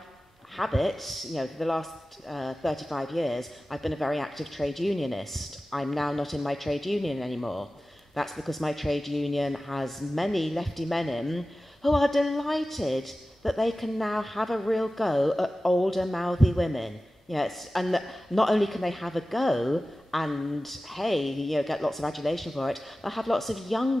habit, you know, the last uh, 35 years, I've been a very active trade unionist. I'm now not in my trade union anymore. That's because my trade union has many lefty men in who are delighted that they can now have a real go at older, mouthy women. Yes, and not only can they have a go and, hey, you know, get lots of adulation for it, they'll have lots of young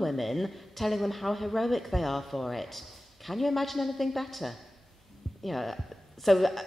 women telling them how heroic they are for it. Can you imagine anything better? You know, so uh,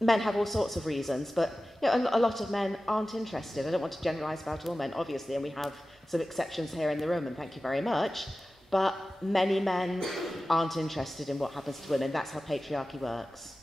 men have all sorts of reasons, but you know, a, a lot of men aren't interested. I don't want to generalise about all men, obviously, and we have some exceptions here in the room, and thank you very much. But many men aren't interested in what happens to women. That's how patriarchy works.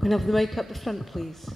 Can I have the mic up the front, please?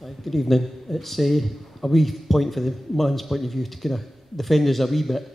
Hi, good evening. It's uh, a wee point for the man's point of view to kind of defend us a wee bit.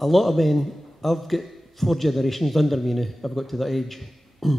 A lot of men, I've got four generations under me now, I've got to that age. a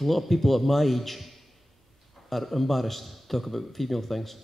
lot of people of my age are embarrassed to talk about female things.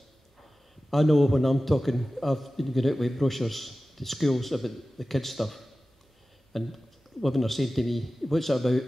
I know when I'm talking, I've been going out with brochures to schools about the kids stuff. And women are saying to me, what's it about?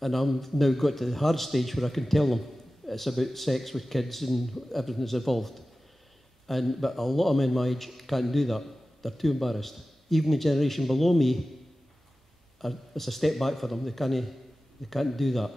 And I'm now got to the hard stage where I can tell them it's about sex with kids and everything that's involved. And, but a lot of men my age can't do that. They're too embarrassed. Even the generation below me, it's a step back for them. They can't, they can't do that.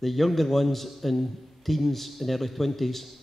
The younger ones in teens and early 20s,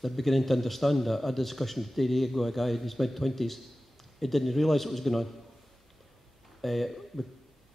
they're beginning to understand that. I had a discussion a day ago, a guy in his mid 20s, he didn't realise what was going on. Uh, we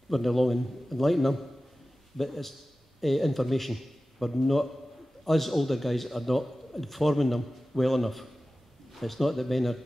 went along and enlightened him, but it's uh, information. We're not, us older guys are not informing them well enough. It's not that men are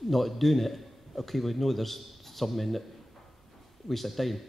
not doing it. Okay, we know there's some men that waste of time.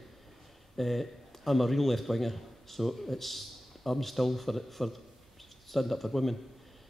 Uh, I'm a real left winger, so it's I'm still for for stand up for women.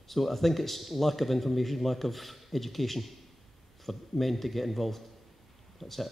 So I think it's lack of information, lack of education for men to get involved. That's it.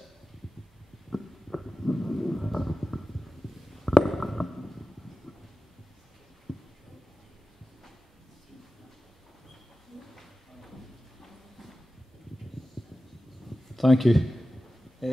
Thank you.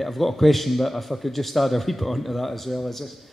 Uh, I've got a question, but if I could just add a wee bit onto that as well as this,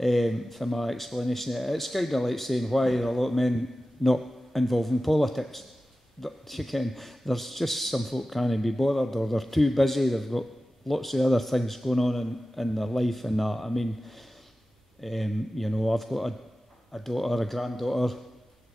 um, for my explanation. It's kind of like saying why are a lot of men not involved in politics. But You can, there's just some folk can't be bothered or they're too busy, they've got lots of other things going on in, in their life and that. I mean, um, you know, I've got a, a daughter, a granddaughter,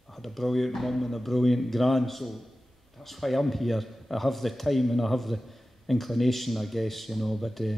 I had a brilliant mum and a brilliant grand, so that's why I'm here. I have the time and I have the inclination, I guess, you know, but uh,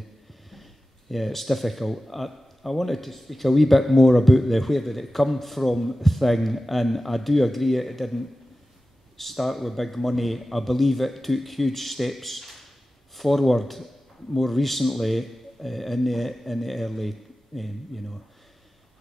yeah, it's difficult. I, I wanted to speak a wee bit more about the where did it come from thing, and I do agree it didn't start with big money. I believe it took huge steps forward more recently uh, in the in the early, um, you know,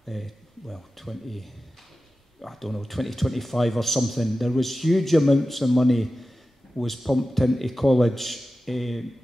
uh, well, 20, I don't know, 2025 or something. There was huge amounts of money was pumped into college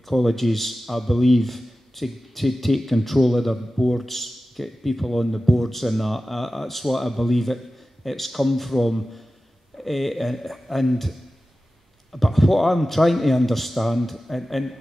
colleges, I believe, to, to take control of the boards, get people on the boards, and that. Uh, that's what I believe it, it's come from. Uh, and, and but what I'm trying to understand, and, and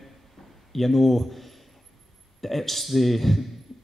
you know, it's the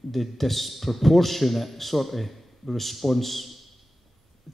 the disproportionate sort of response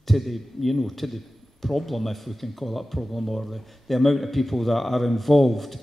to the you know to the problem, if we can call that problem, or the, the amount of people that are involved,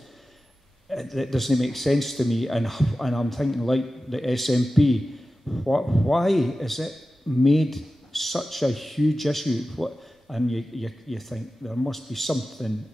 it, doesn't make sense to me. And, and I'm thinking, like the SNP, what, why is it made such a huge issue? What, and you, you, you think there must be something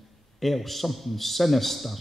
else, something sinister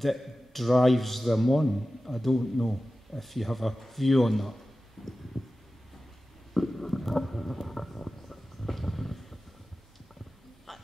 that drives them on. I don't know if you have a view on that.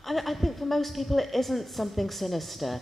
I, I think for most people it isn't something sinister.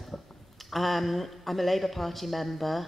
Um, I'm a Labour Party member.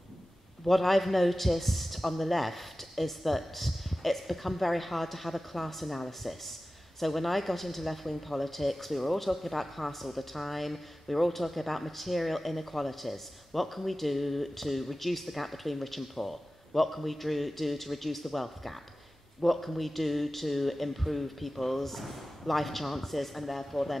What I've noticed on the left is that it's become very hard to have a class analysis. So when I got into left-wing politics, we were all talking about class all the time. We were all talking about material inequalities. What can we do to reduce the gap between rich and poor? What can we do to reduce the wealth gap? What can we do to improve people's life chances and therefore their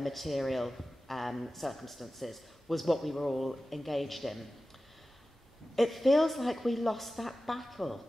material um, circumstances was what we were all engaged in. It feels like we lost that battle.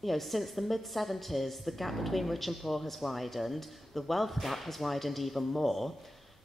You know, since the mid 70s, the gap between rich and poor has widened, the wealth gap has widened even more,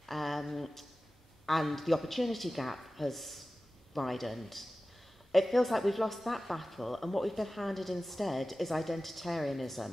um, and the opportunity gap has widened. It feels like we've lost that battle, and what we've been handed instead is identitarianism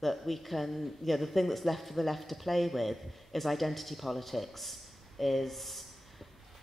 that we can, you know, the thing that's left for the left to play with is identity politics, is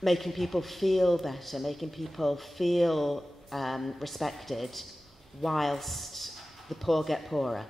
making people feel better, making people feel um, respected whilst the poor get poorer.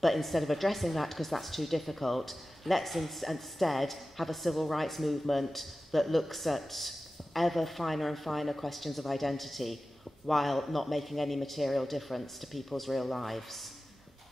But instead of addressing that because that's too difficult, let's in instead have a civil rights movement that looks at ever finer and finer questions of identity while not making any material difference to people's real lives.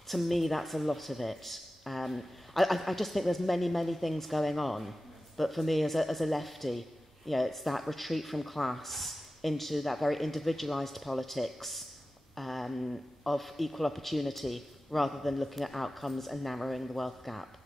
to me, that's a lot of it. Um, I, I just think there's many, many things going on. But for me, as a, as a lefty, you know, it's that retreat from class into that very individualised politics um, of equal opportunity rather than looking at outcomes and narrowing the wealth gap.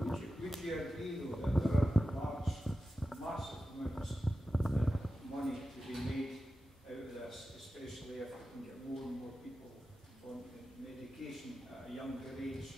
Would you, would you agree, though, that there are large, massive amounts of money to be made out of this, especially if we can get more and more people on medication at a younger age?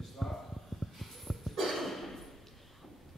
Is that?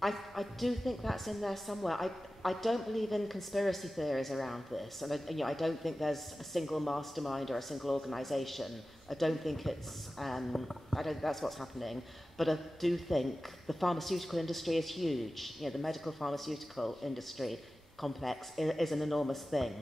I, I do think that's in there somewhere. I, I don't believe in conspiracy theories around this, and I, you know, I don't think there's a single mastermind or a single organisation. I don't think it's, um, I don't, that's what's happening. But I do think the pharmaceutical industry is huge. You know, the medical pharmaceutical industry complex is, is an enormous thing.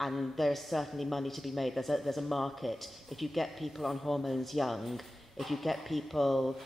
And there's certainly money to be made. There's a, there's a market. If you get people on hormones young, if you get people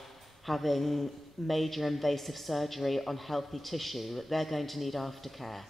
having major invasive surgery on healthy tissue, they're going to need aftercare.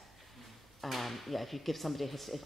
Um, yeah, if you give somebody a,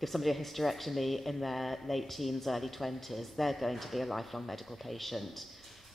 give somebody a hysterectomy in their late teens, early 20s, they're going to be a lifelong medical patient.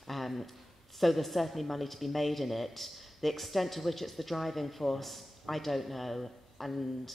Um, so there's certainly money to be made in it. The extent to which it's the driving force, I don't know. And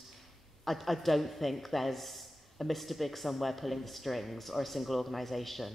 I, I don't think there's a Mr. Big somewhere pulling the strings or a single organisation.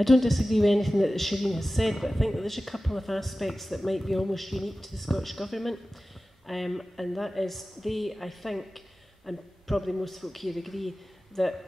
I don't disagree with anything that Shereen has said, but I think that there's a couple of aspects that might be almost unique to the Scottish Government. Um, and that is, they, I think, and probably most folk here agree, that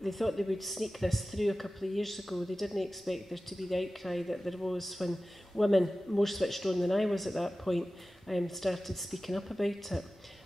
they thought they would sneak this through a couple of years ago. They didn't expect there to be the outcry that there was when women, more switched on than I was at that point, um, started speaking up about it.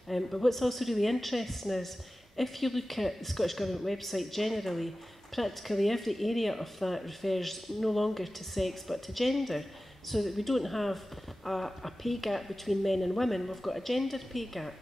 Um, but what's also really interesting is, if you look at the Scottish Government website generally, practically every area of that refers no longer to sex but to gender. So that we don't have a, a pay gap between men and women, we've got a gender pay gap.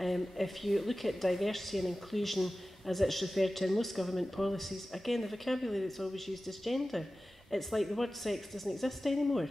Um, if you look at diversity and inclusion as it's referred to in most government policies, again, the vocabulary that's always used is gender. It's like the word sex doesn't exist anymore.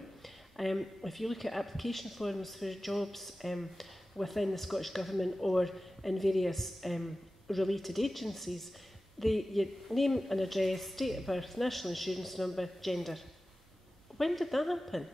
Um, if you look at application forms for jobs um, within the Scottish Government or in various um, related agencies, the you name and address, date of birth, national insurance number, gender. When did that happen?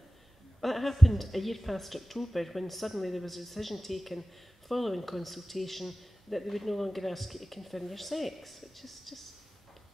Well, That happened a year past October when suddenly there was a decision taken following consultation that they would no longer ask you to confirm your sex, which is just,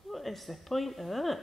what is the point of that?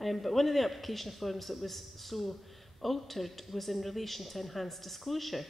Um, but one of the application forms that was so altered was in relation to enhanced disclosure.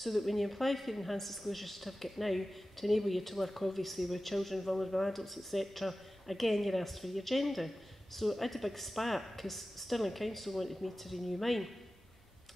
so that when you apply for the enhanced disclosure certificate now to enable you to work obviously with children, vulnerable adults, etc., again you're asked for your gender. So I had a big spat because Stirling Council wanted me to renew mine.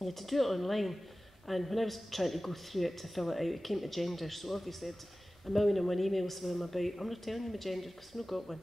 You had to do it online and when I was trying to go through it to fill it out, it came to gender. So obviously I had a million and one emails with them about, I'm not telling you my gender because I've not got one.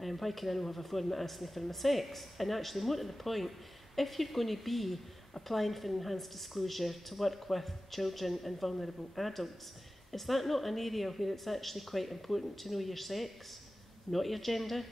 Um, why can I not have a form that asks me for my sex? And actually, more to the point, if you're going to be applying for enhanced disclosure to work with children and vulnerable adults, is that not an area where it's actually quite important to know your sex, not your gender?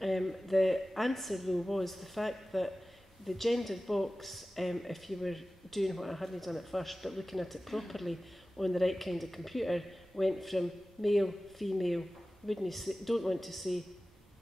Um, the answer, though, was the fact that the gender box, um, if you were doing what I hadn't done at first, but looking at it properly on the right kind of computer, went from male, female, wouldn't say, don't want to say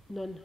none.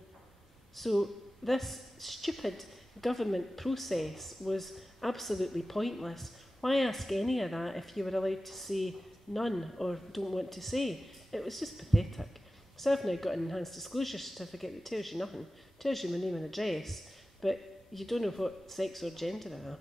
So this stupid government process was absolutely pointless. Why ask any of that if you were allowed to say none or don't want to say? It was just pathetic. So I've now got an enhanced disclosure certificate that tells you nothing, it tells you my name and address, but you don't know what sex or gender I am.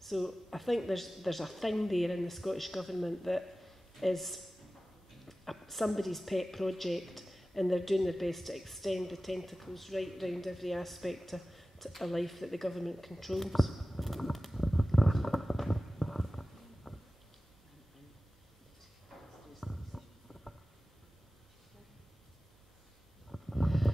So I think there's, there's a thing there in the Scottish Government that is a, somebody's pet project and they're doing their best to extend the tentacles right round every aspect of a life that the government controls.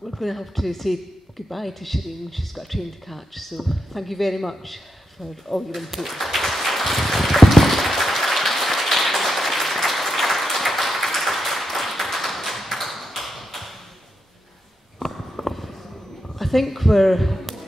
We're going to have to say goodbye to Shireen. She's got a train to catch. So thank you very much for all your input. think we're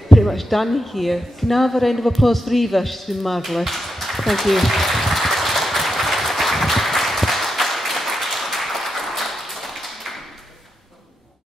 pretty much done here. Can I have a round of applause for Eva? She's been marvellous. Thank you.